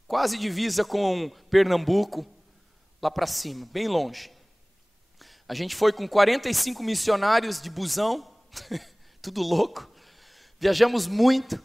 quase divisa com Pernambuco, lá para cima, bem longe. A gente foi com 45 missionários de busão, tudo louco. Viajamos muito.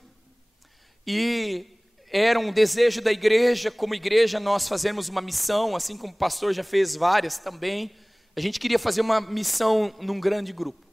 E era um desejo da igreja, como igreja, nós fazermos uma missão, assim como o pastor já fez várias também. A gente queria fazer uma missão num grande grupo.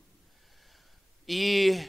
E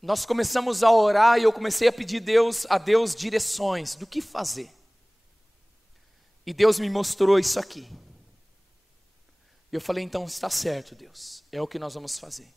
nós começamos a orar e eu comecei a pedir Deus, a Deus direções do que fazer. E Deus me mostrou isso aqui. E eu falei, então está certo, Deus, é o que nós vamos fazer.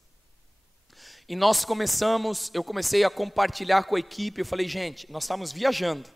E nós começamos, eu comecei a compartilhar com a equipe, eu falei, gente, nós estamos viajando.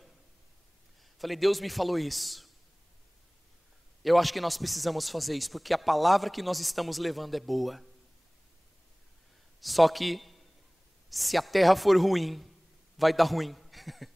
Falei, Deus me falou isso. Eu acho que nós precisamos fazer isso, porque a palavra que nós estamos levando é boa. Só que, se a terra for ruim, vai dar ruim.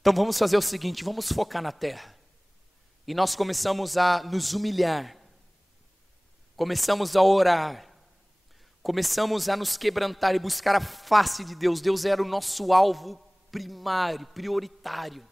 então vamos fazer o seguinte: vamos focar na terra. E nós começamos a nos humilhar, começamos a orar, começamos a nos quebrantar e buscar a face de Deus. Deus era o nosso alvo primário, prioritário.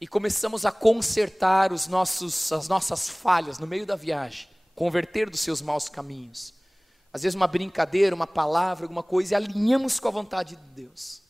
E começamos a consertar os nossos, as nossas falhas no meio da viagem, converter dos seus maus caminhos. Às vezes uma brincadeira, uma palavra, alguma coisa, e alinhamos com a vontade de Deus.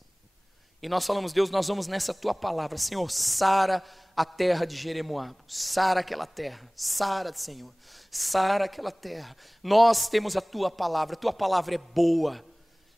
E nós falamos, Deus, nós vamos nessa tua palavra, Senhor, sara a terra de Jeremoabo, sara aquela terra, sara, Senhor sara aquela terra. Nós temos a tua palavra, a tua palavra é boa,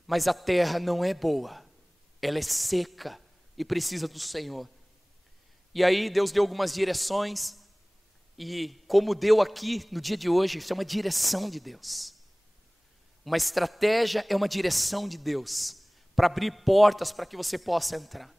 mas a terra não é boa, ela é seca e precisa do Senhor. E aí Deus deu algumas direções, e como deu aqui no dia de hoje, isso é uma direção de Deus. Uma estratégia é uma direção de Deus para abrir portas para que você possa entrar.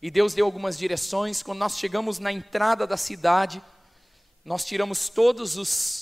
E Deus deu algumas direções. Quando nós chegamos na entrada da cidade, nós tiramos todos os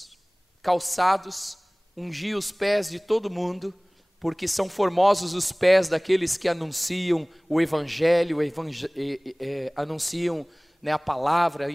calçados, ungir os pés de todo mundo, porque são formosos os pés daqueles que anunciam o Evangelho, evangel é, anunciam né, a palavra,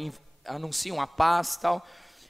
anunciam a paz tal.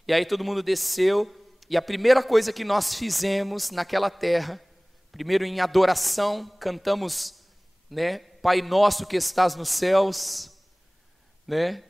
E aí todo mundo desceu, e a primeira coisa que nós fizemos naquela terra, primeiro em adoração, cantamos né? Pai nosso que estás nos céus, né?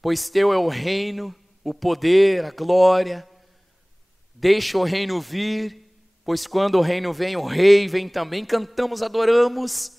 Pois teu é o reino, o poder, a glória. Deixa o reino vir, pois quando o reino vem, o rei vem também. Cantamos, adoramos,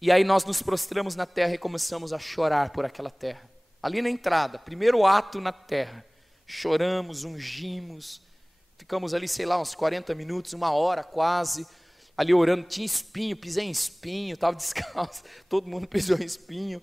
e aí nós nos prostramos na terra e começamos a chorar por aquela terra. Ali na entrada, primeiro ato na terra. Choramos, ungimos, ficamos ali, sei lá, uns 40 minutos, uma hora quase, ali orando. Tinha espinho, pisei em espinho, estava descalço, todo mundo pisou em espinho.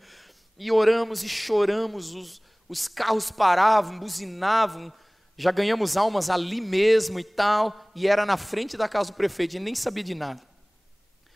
E oramos e choramos, os, os carros paravam, buzinavam, já ganhamos almas ali mesmo e tal, e era na frente da casa do prefeito, e nem sabia de nada.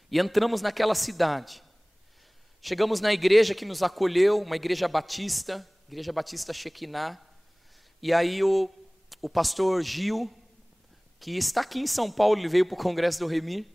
E entramos naquela cidade. Chegamos na igreja que nos acolheu, uma igreja batista, igreja batista Shekinah, e aí o, o pastor Gil, que está aqui em São Paulo, ele veio para o congresso do Remir,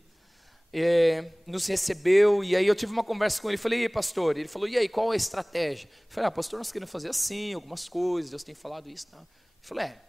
é, nos recebeu, e aí eu tive uma conversa com ele, falei, e aí, pastor? Ele falou, e aí, qual é a estratégia? Eu falei, ah, pastor, nós queremos fazer assim, algumas coisas, Deus tem falado isso. Tá? Ele falou, é.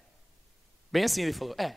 Bem assim ele falou, é.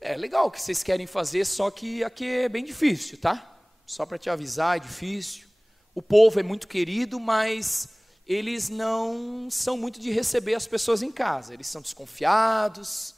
É legal o que vocês querem fazer, só que aqui é bem difícil, tá? Só para te avisar, é difícil. O povo é muito querido, mas eles não são muito de receber as pessoas em casa. Eles são desconfiados,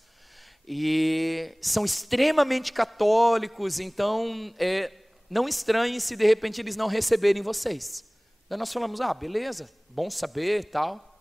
e são extremamente católicos, então é, não estranhe se de repente eles não receberem vocês. Nós falamos, ah, beleza, bom saber tal.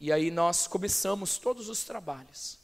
E aí nós começamos todos os trabalhos.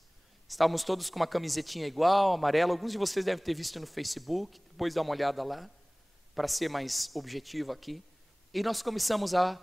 Estávamos todos com uma camisetinha igual, amarela. Alguns de vocês devem ter visto no Facebook, depois dá uma olhada lá, para ser mais objetivo aqui. E nós começamos a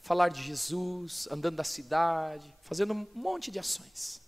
falar de Jesus, andando da cidade, fazendo um monte de ações.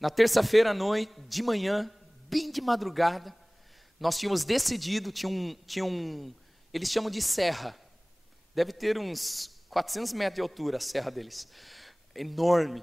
Na terça-feira à noite, de manhã, bem de madrugada, nós tínhamos decidido, tinha um, tinha um, eles chamam de serra, deve ter uns 400 metros de altura a serra deles, enorme,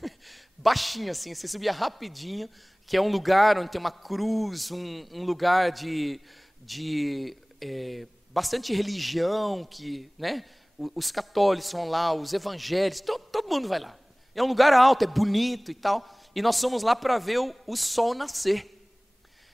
baixinho assim, você subia rapidinho, que é um lugar onde tem uma cruz, um, um lugar de, de é, bastante religião, que, né, os católicos vão lá, os evangélicos, todo, todo mundo vai lá. É um lugar alto, é bonito e tal e nós fomos lá para ver o, o, sol nascer.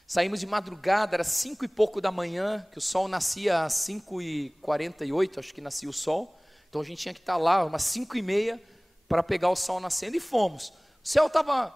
Saímos de madrugada, era cinco e pouco da manhã, que o sol nascia às cinco e quarenta e oito, acho que nascia o sol. Então a gente tinha que estar lá umas cinco e meia para pegar o sol nascendo e fomos. O céu estava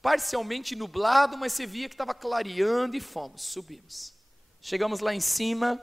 parcialmente nublado, mas você via que estava clareando e fomos, subimos. Chegamos lá em cima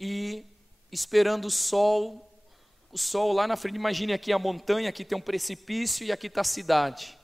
e esperando o sol, o sol lá na frente, imagine aqui a montanha, aqui tem um precipício e aqui está a cidade.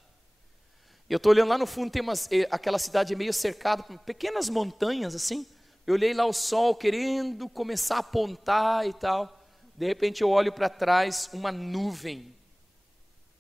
Eu estou olhando lá no fundo, tem umas, aquela cidade meio cercada pequenas montanhas assim. Eu olhei lá o sol querendo começar a apontar e tal. De repente eu olho para trás, uma nuvem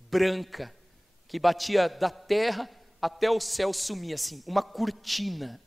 branca que batia da terra até o céu sumir assim, uma cortina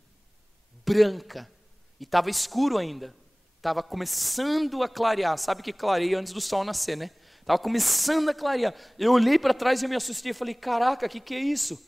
branca. E estava escuro ainda. Estava começando a clarear. Sabe que clareia antes do sol nascer, né? Estava começando a clarear. Eu olhei para trás e me assustei. Falei, caraca, o que, que é isso?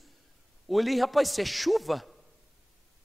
Olhei, rapaz, isso é chuva?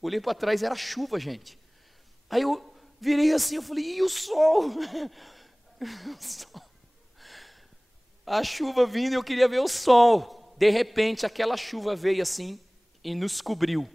Olhei para trás, era chuva, gente. Aí eu virei assim, eu falei, e o sol? A chuva vindo, eu queria ver o sol. De repente, aquela chuva veio assim e nos cobriu.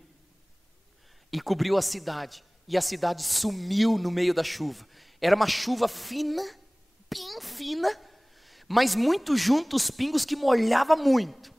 E cobriu a cidade. E a cidade sumiu no meio da chuva. Era uma chuva fina, bem fina, mas muito junto os pingos que molhava muito.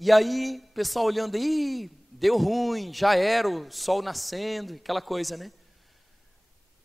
E aí, o pessoal olhando, aí, deu ruim, já era o sol nascendo, aquela coisa, né?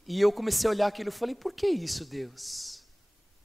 E eu comecei a olhar aquilo e falei, por que isso, Deus?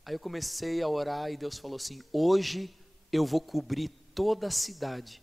Aí eu comecei a orar e Deus falou assim: hoje eu vou cobrir toda a cidade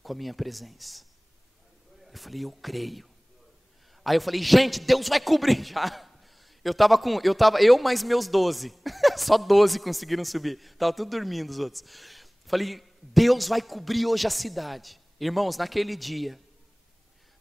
com a minha presença. Eu falei, eu creio. Aí eu falei, gente, Deus vai cobrir já. Eu estava com, eu tava, eu mais meus doze, só doze conseguiram subir. Tava tudo dormindo os outros. Falei, Deus vai cobrir hoje a cidade. Irmãos, naquele dia,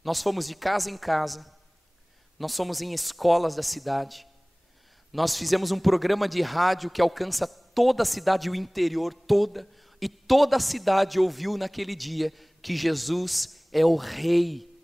nós fomos de casa em casa, nós fomos em escolas da cidade, nós fizemos um programa de rádio que alcança toda a cidade, o interior toda, e toda a cidade ouviu naquele dia que Jesus é o Rei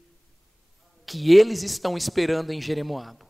que eles estão esperando em Jeremoabo.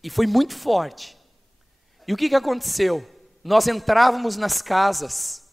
E foi muito forte. E o que, que aconteceu? Nós entrávamos nas casas,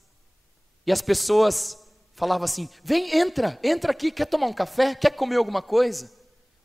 e as pessoas falava assim: vem, entra, entra aqui, quer tomar um café? Quer comer alguma coisa?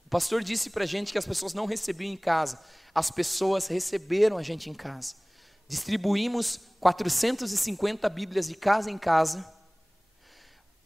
O pastor disse para a gente que as pessoas não recebiam em casa, as pessoas receberam a gente em casa. Distribuímos 450 Bíblias de casa em casa.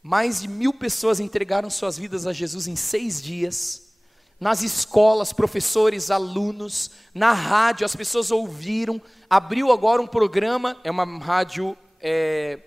Mais de mil pessoas entregaram suas vidas a Jesus em seis dias. Nas escolas, professores, alunos, na rádio, as pessoas ouviram. Abriu agora um programa, é uma rádio é,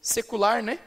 secular, né?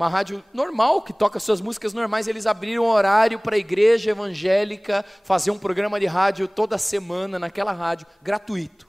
Uma rádio normal, que toca suas músicas normais. Eles abriram horário para a igreja evangélica fazer um programa de rádio toda semana naquela rádio, gratuito.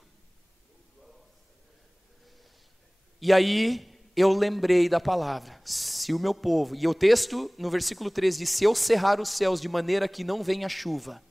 E aí eu lembrei da palavra, se o meu povo, e o texto no versículo 13 diz: Se eu cerrar os céus de maneira que não venha chuva,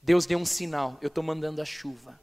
Deus deu um sinal, eu estou mandando a chuva.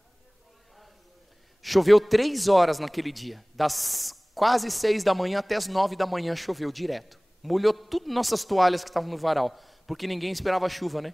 Choveu três horas naquele dia, das quase seis da manhã até as nove da manhã choveu direto. Molhou tudo nossas toalhas que estavam no varal, porque ninguém esperava chuva, né?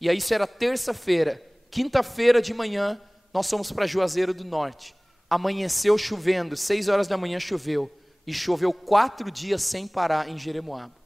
E aí isso era terça-feira. Quinta-feira de manhã, nós fomos para Juazeiro do Norte amanheceu chovendo, seis horas da manhã choveu, e choveu quatro dias sem parar em Jeremoabo.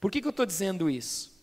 Por que, que eu estou dizendo isso?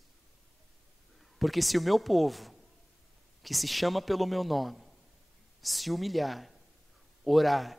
Porque se o meu povo, que se chama pelo meu nome, se humilhar, orar,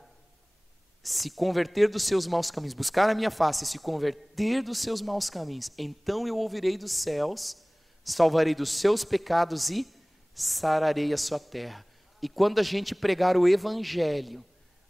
se converter dos seus maus caminhos, buscar a minha face, se converter dos seus maus caminhos, então eu ouvirei dos céus, salvarei dos seus pecados e sararei a sua terra. E quando a gente pregar o Evangelho,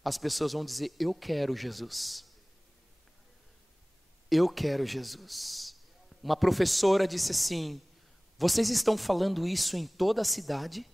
as pessoas vão dizer: Eu quero Jesus. Eu quero Jesus. Uma professora disse assim: Vocês estão falando isso em toda a cidade?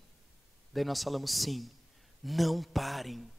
Daí nós falamos: Sim. Não parem.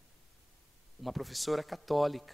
Uma professora católica,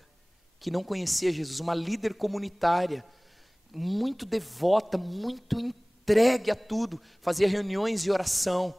que não conhecia Jesus, uma líder comunitária, muito devota, muito entregue a tudo, fazia reuniões de oração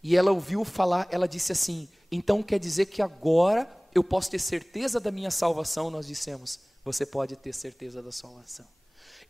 e ela ouviu falar, ela disse assim: então quer dizer que agora eu posso ter certeza da minha salvação? Nós dissemos: você pode ter certeza da salvação.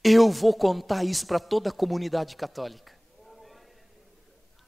Eu vou contar isso para toda a comunidade católica.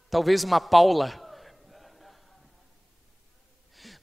Talvez uma Paula.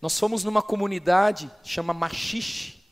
Nós fomos numa comunidade chama Machixe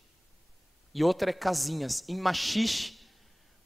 e outra é Casinhas. Em Machixe,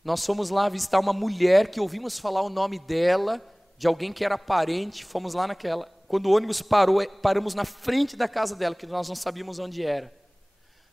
nós fomos lá visitar uma mulher que ouvimos falar o nome dela de alguém que era parente, fomos lá naquela. Quando o ônibus parou, é, paramos na frente da casa dela, que nós não sabíamos onde era.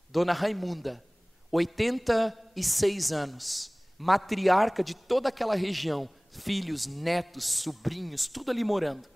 Dona Raimunda, 86 anos, matriarca de toda aquela região, filhos, netos, sobrinhos, tudo ali morando.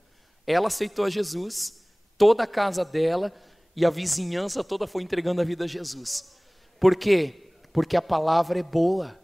Ela aceitou a Jesus, toda a casa dela e a vizinhança toda foi entregando a vida a Jesus. Por quê? Porque a palavra é boa.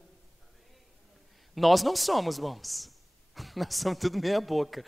Nós não somos bons. Nós somos tudo meia boca.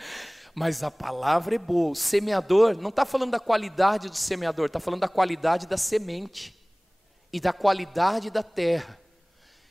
Mas a palavra é boa. O semeador, não está falando da qualidade do semeador, está falando da qualidade da semente e da qualidade da terra.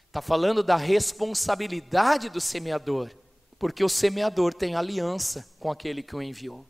Está falando da responsabilidade do semeador, porque o semeador tem aliança com aquele que o enviou.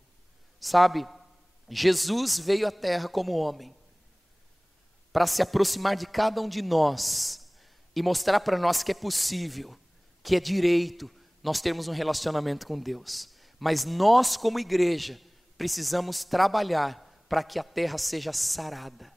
Sabe, Jesus veio à terra como homem, para se aproximar de cada um de nós e mostrar para nós que é possível, que é direito, nós termos um relacionamento com Deus. Mas nós, como igreja, precisamos trabalhar para que a terra seja sarada.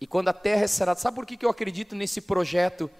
E quando a terra é sarada, sabe por que eu acredito nesse projeto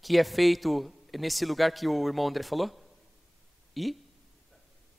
que é feito nesse lugar que o irmão André falou? E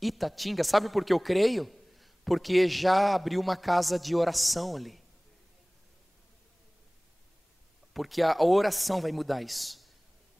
Itatinga, sabe por que eu creio? Porque já abriu uma casa de oração ali. Porque a oração vai mudar isso.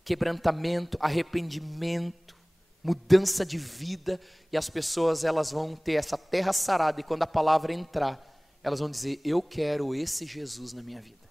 Quebrantamento, arrependimento, mudança de vida e as pessoas elas vão ter essa terra sarada e quando a palavra entrar, elas vão dizer: "Eu quero esse Jesus na minha vida".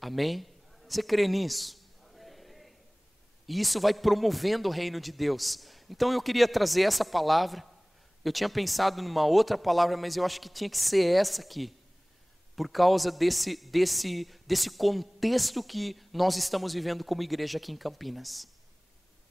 Amém? Você crê nisso? E isso vai promovendo o reino de Deus. Então eu queria trazer essa palavra. Eu tinha pensado numa outra palavra, mas eu acho que tinha que ser essa aqui. Por causa desse desse desse contexto que nós estamos vivendo como igreja aqui em Campinas.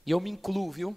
E eu me incluo, viu?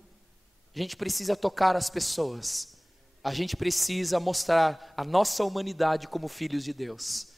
A gente precisa tocar as pessoas. A gente precisa mostrar a nossa humanidade como filhos de Deus.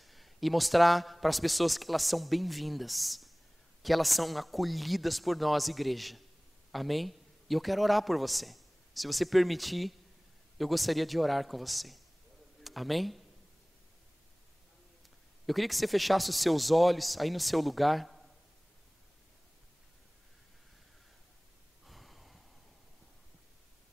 E mostrar para as pessoas que elas são bem-vindas. Que elas são acolhidas por nós, igreja. Amém? E eu quero orar por você. Se você permitir, eu gostaria de orar com você. Amém? Eu queria que você fechasse os seus olhos aí no seu lugar.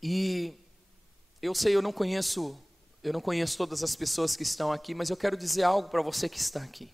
E eu sei, eu não conheço, eu não conheço todas as pessoas que estão aqui, mas eu quero dizer algo para você que está aqui.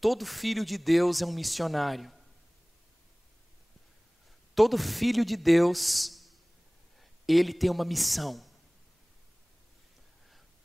Todo filho de Deus é um missionário. Todo filho de Deus, ele tem uma missão.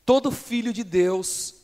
Todo filho de Deus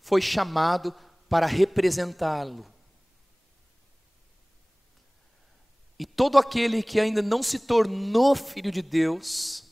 foi chamado para representá-lo. E todo aquele que ainda não se tornou filho de Deus,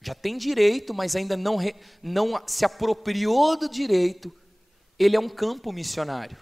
já tem direito, mas ainda não, não se apropriou do direito, ele é um campo missionário.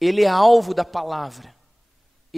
Ele é alvo da palavra.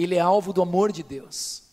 Ele é alvo do amor de Deus.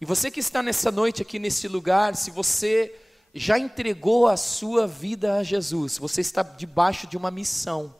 E você que está nessa noite aqui nesse lugar, se você já entregou a sua vida a Jesus, você está debaixo de uma missão.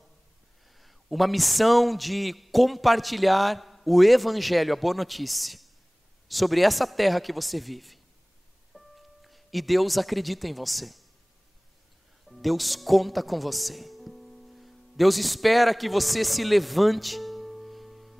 Uma missão de compartilhar o Evangelho, a boa notícia, sobre essa terra que você vive. E Deus acredita em você. Deus conta com você. Deus espera que você se levante,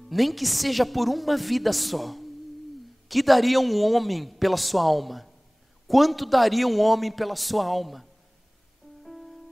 nem que seja por uma vida só. Que daria um homem pela sua alma? Quanto daria um homem pela sua alma?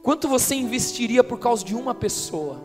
Quanto você investiria por causa de uma pessoa?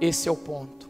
Esse é o ponto.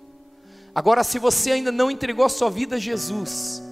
Agora, se você ainda não entregou a sua vida a Jesus,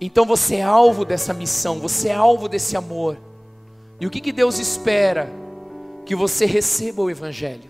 então você é alvo dessa missão, você é alvo desse amor. E o que, que Deus espera? Que você receba o Evangelho,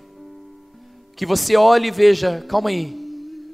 que você olhe e veja, calma aí,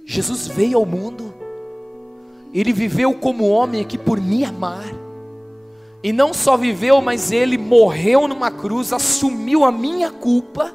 Jesus veio ao mundo, Ele viveu como homem aqui por me amar, e não só viveu, mas Ele morreu numa cruz, assumiu a minha culpa,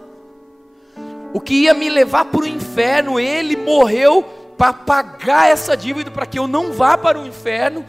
o que ia me levar para o inferno, ele morreu para pagar essa dívida, para que eu não vá para o inferno,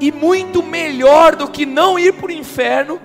e muito melhor do que não ir para o inferno,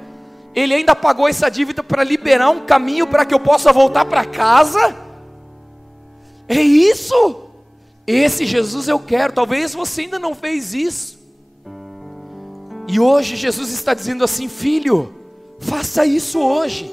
ele ainda pagou essa dívida para liberar um caminho para que eu possa voltar para casa. É isso. Esse Jesus eu quero. Talvez você ainda não fez isso. E hoje Jesus está dizendo assim: filho, faça isso hoje.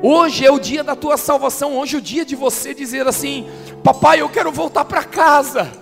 Hoje é o dia da tua salvação, hoje é o dia de você dizer assim: Papai, eu quero voltar para casa,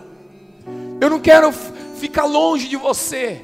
eu não quero ficar longe de você.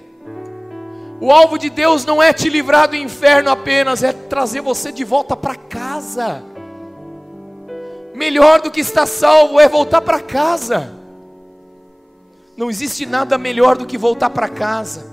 O alvo de Deus não é te livrar do inferno apenas, é trazer você de volta para casa. Melhor do que estar salvo é voltar para casa. Não existe nada melhor do que voltar para casa.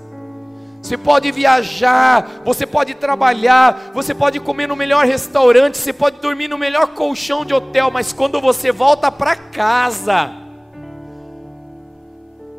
Você pode viajar, você pode trabalhar, você pode comer no melhor restaurante, você pode dormir no melhor colchão de hotel, mas quando você volta para casa,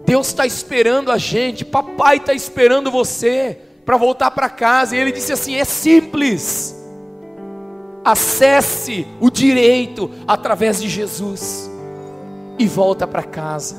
Deus está esperando a gente, papai está esperando você para voltar para casa, e ele disse assim: é simples, acesse o direito através de Jesus e volta para casa.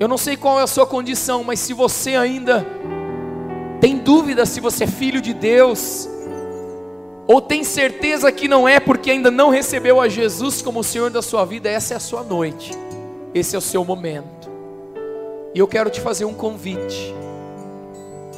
Eu não sei qual é a sua condição, mas se você ainda tem dúvida se você é filho de Deus? Ou tem certeza que não é porque ainda não recebeu a Jesus como o Senhor da sua vida? Essa é a sua noite, esse é o seu momento. E eu quero te fazer um convite.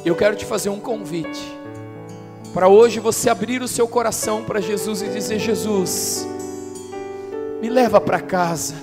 Eu quero te fazer um convite. Para hoje você abrir o seu coração para Jesus e dizer: Jesus, me leva para casa.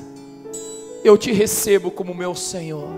Eu te recebo como meu Senhor.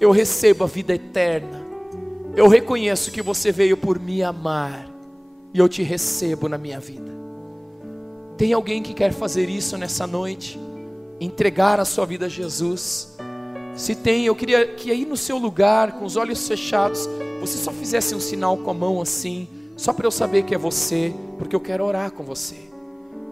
Eu recebo a vida eterna. Eu reconheço que você veio por me amar e eu te recebo na minha vida. Tem alguém que quer fazer isso nessa noite? Entregar a sua vida a Jesus? Se tem, eu queria que aí no seu lugar, com os olhos fechados, você só fizesse um sinal com a mão assim, só para eu saber que é você, porque eu quero orar com você.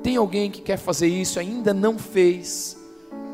Tem alguém que quer fazer isso, ainda não fez?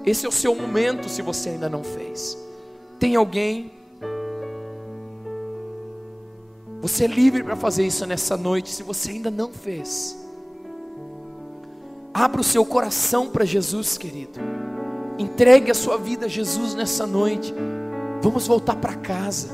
Esse é o seu momento se você ainda não fez. Tem alguém você é livre para fazer isso nessa noite, se você ainda não fez. Abra o seu coração para Jesus, querido. Entregue a sua vida a Jesus nessa noite. Vamos voltar para casa.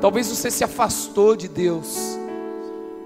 Talvez você se afastou de Deus.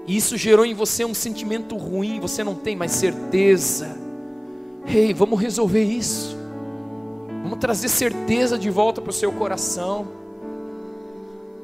E isso gerou em você um sentimento ruim, você não tem mais certeza. Ei, hey, vamos resolver isso. Vamos trazer certeza de volta para o seu coração.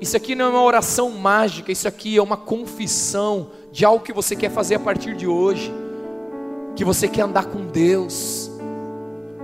Isso aqui não é uma oração mágica, isso aqui é uma confissão de algo que você quer fazer a partir de hoje. Que você quer andar com Deus,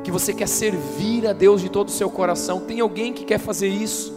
que você quer servir a Deus de todo o seu coração. Tem alguém que quer fazer isso?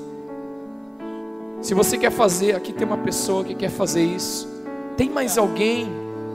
Se você quer fazer, aqui tem uma pessoa que quer fazer isso. Tem mais alguém?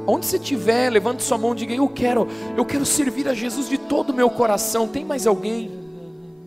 Onde você estiver, levante sua mão e diga: Eu quero, eu quero servir a Jesus de todo o meu coração. Tem mais alguém?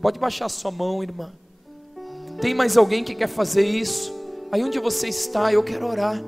Pode baixar sua mão, irmã. Tem mais alguém que quer fazer isso? Aí onde você está, eu quero orar.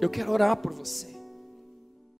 Eu quero orar por você.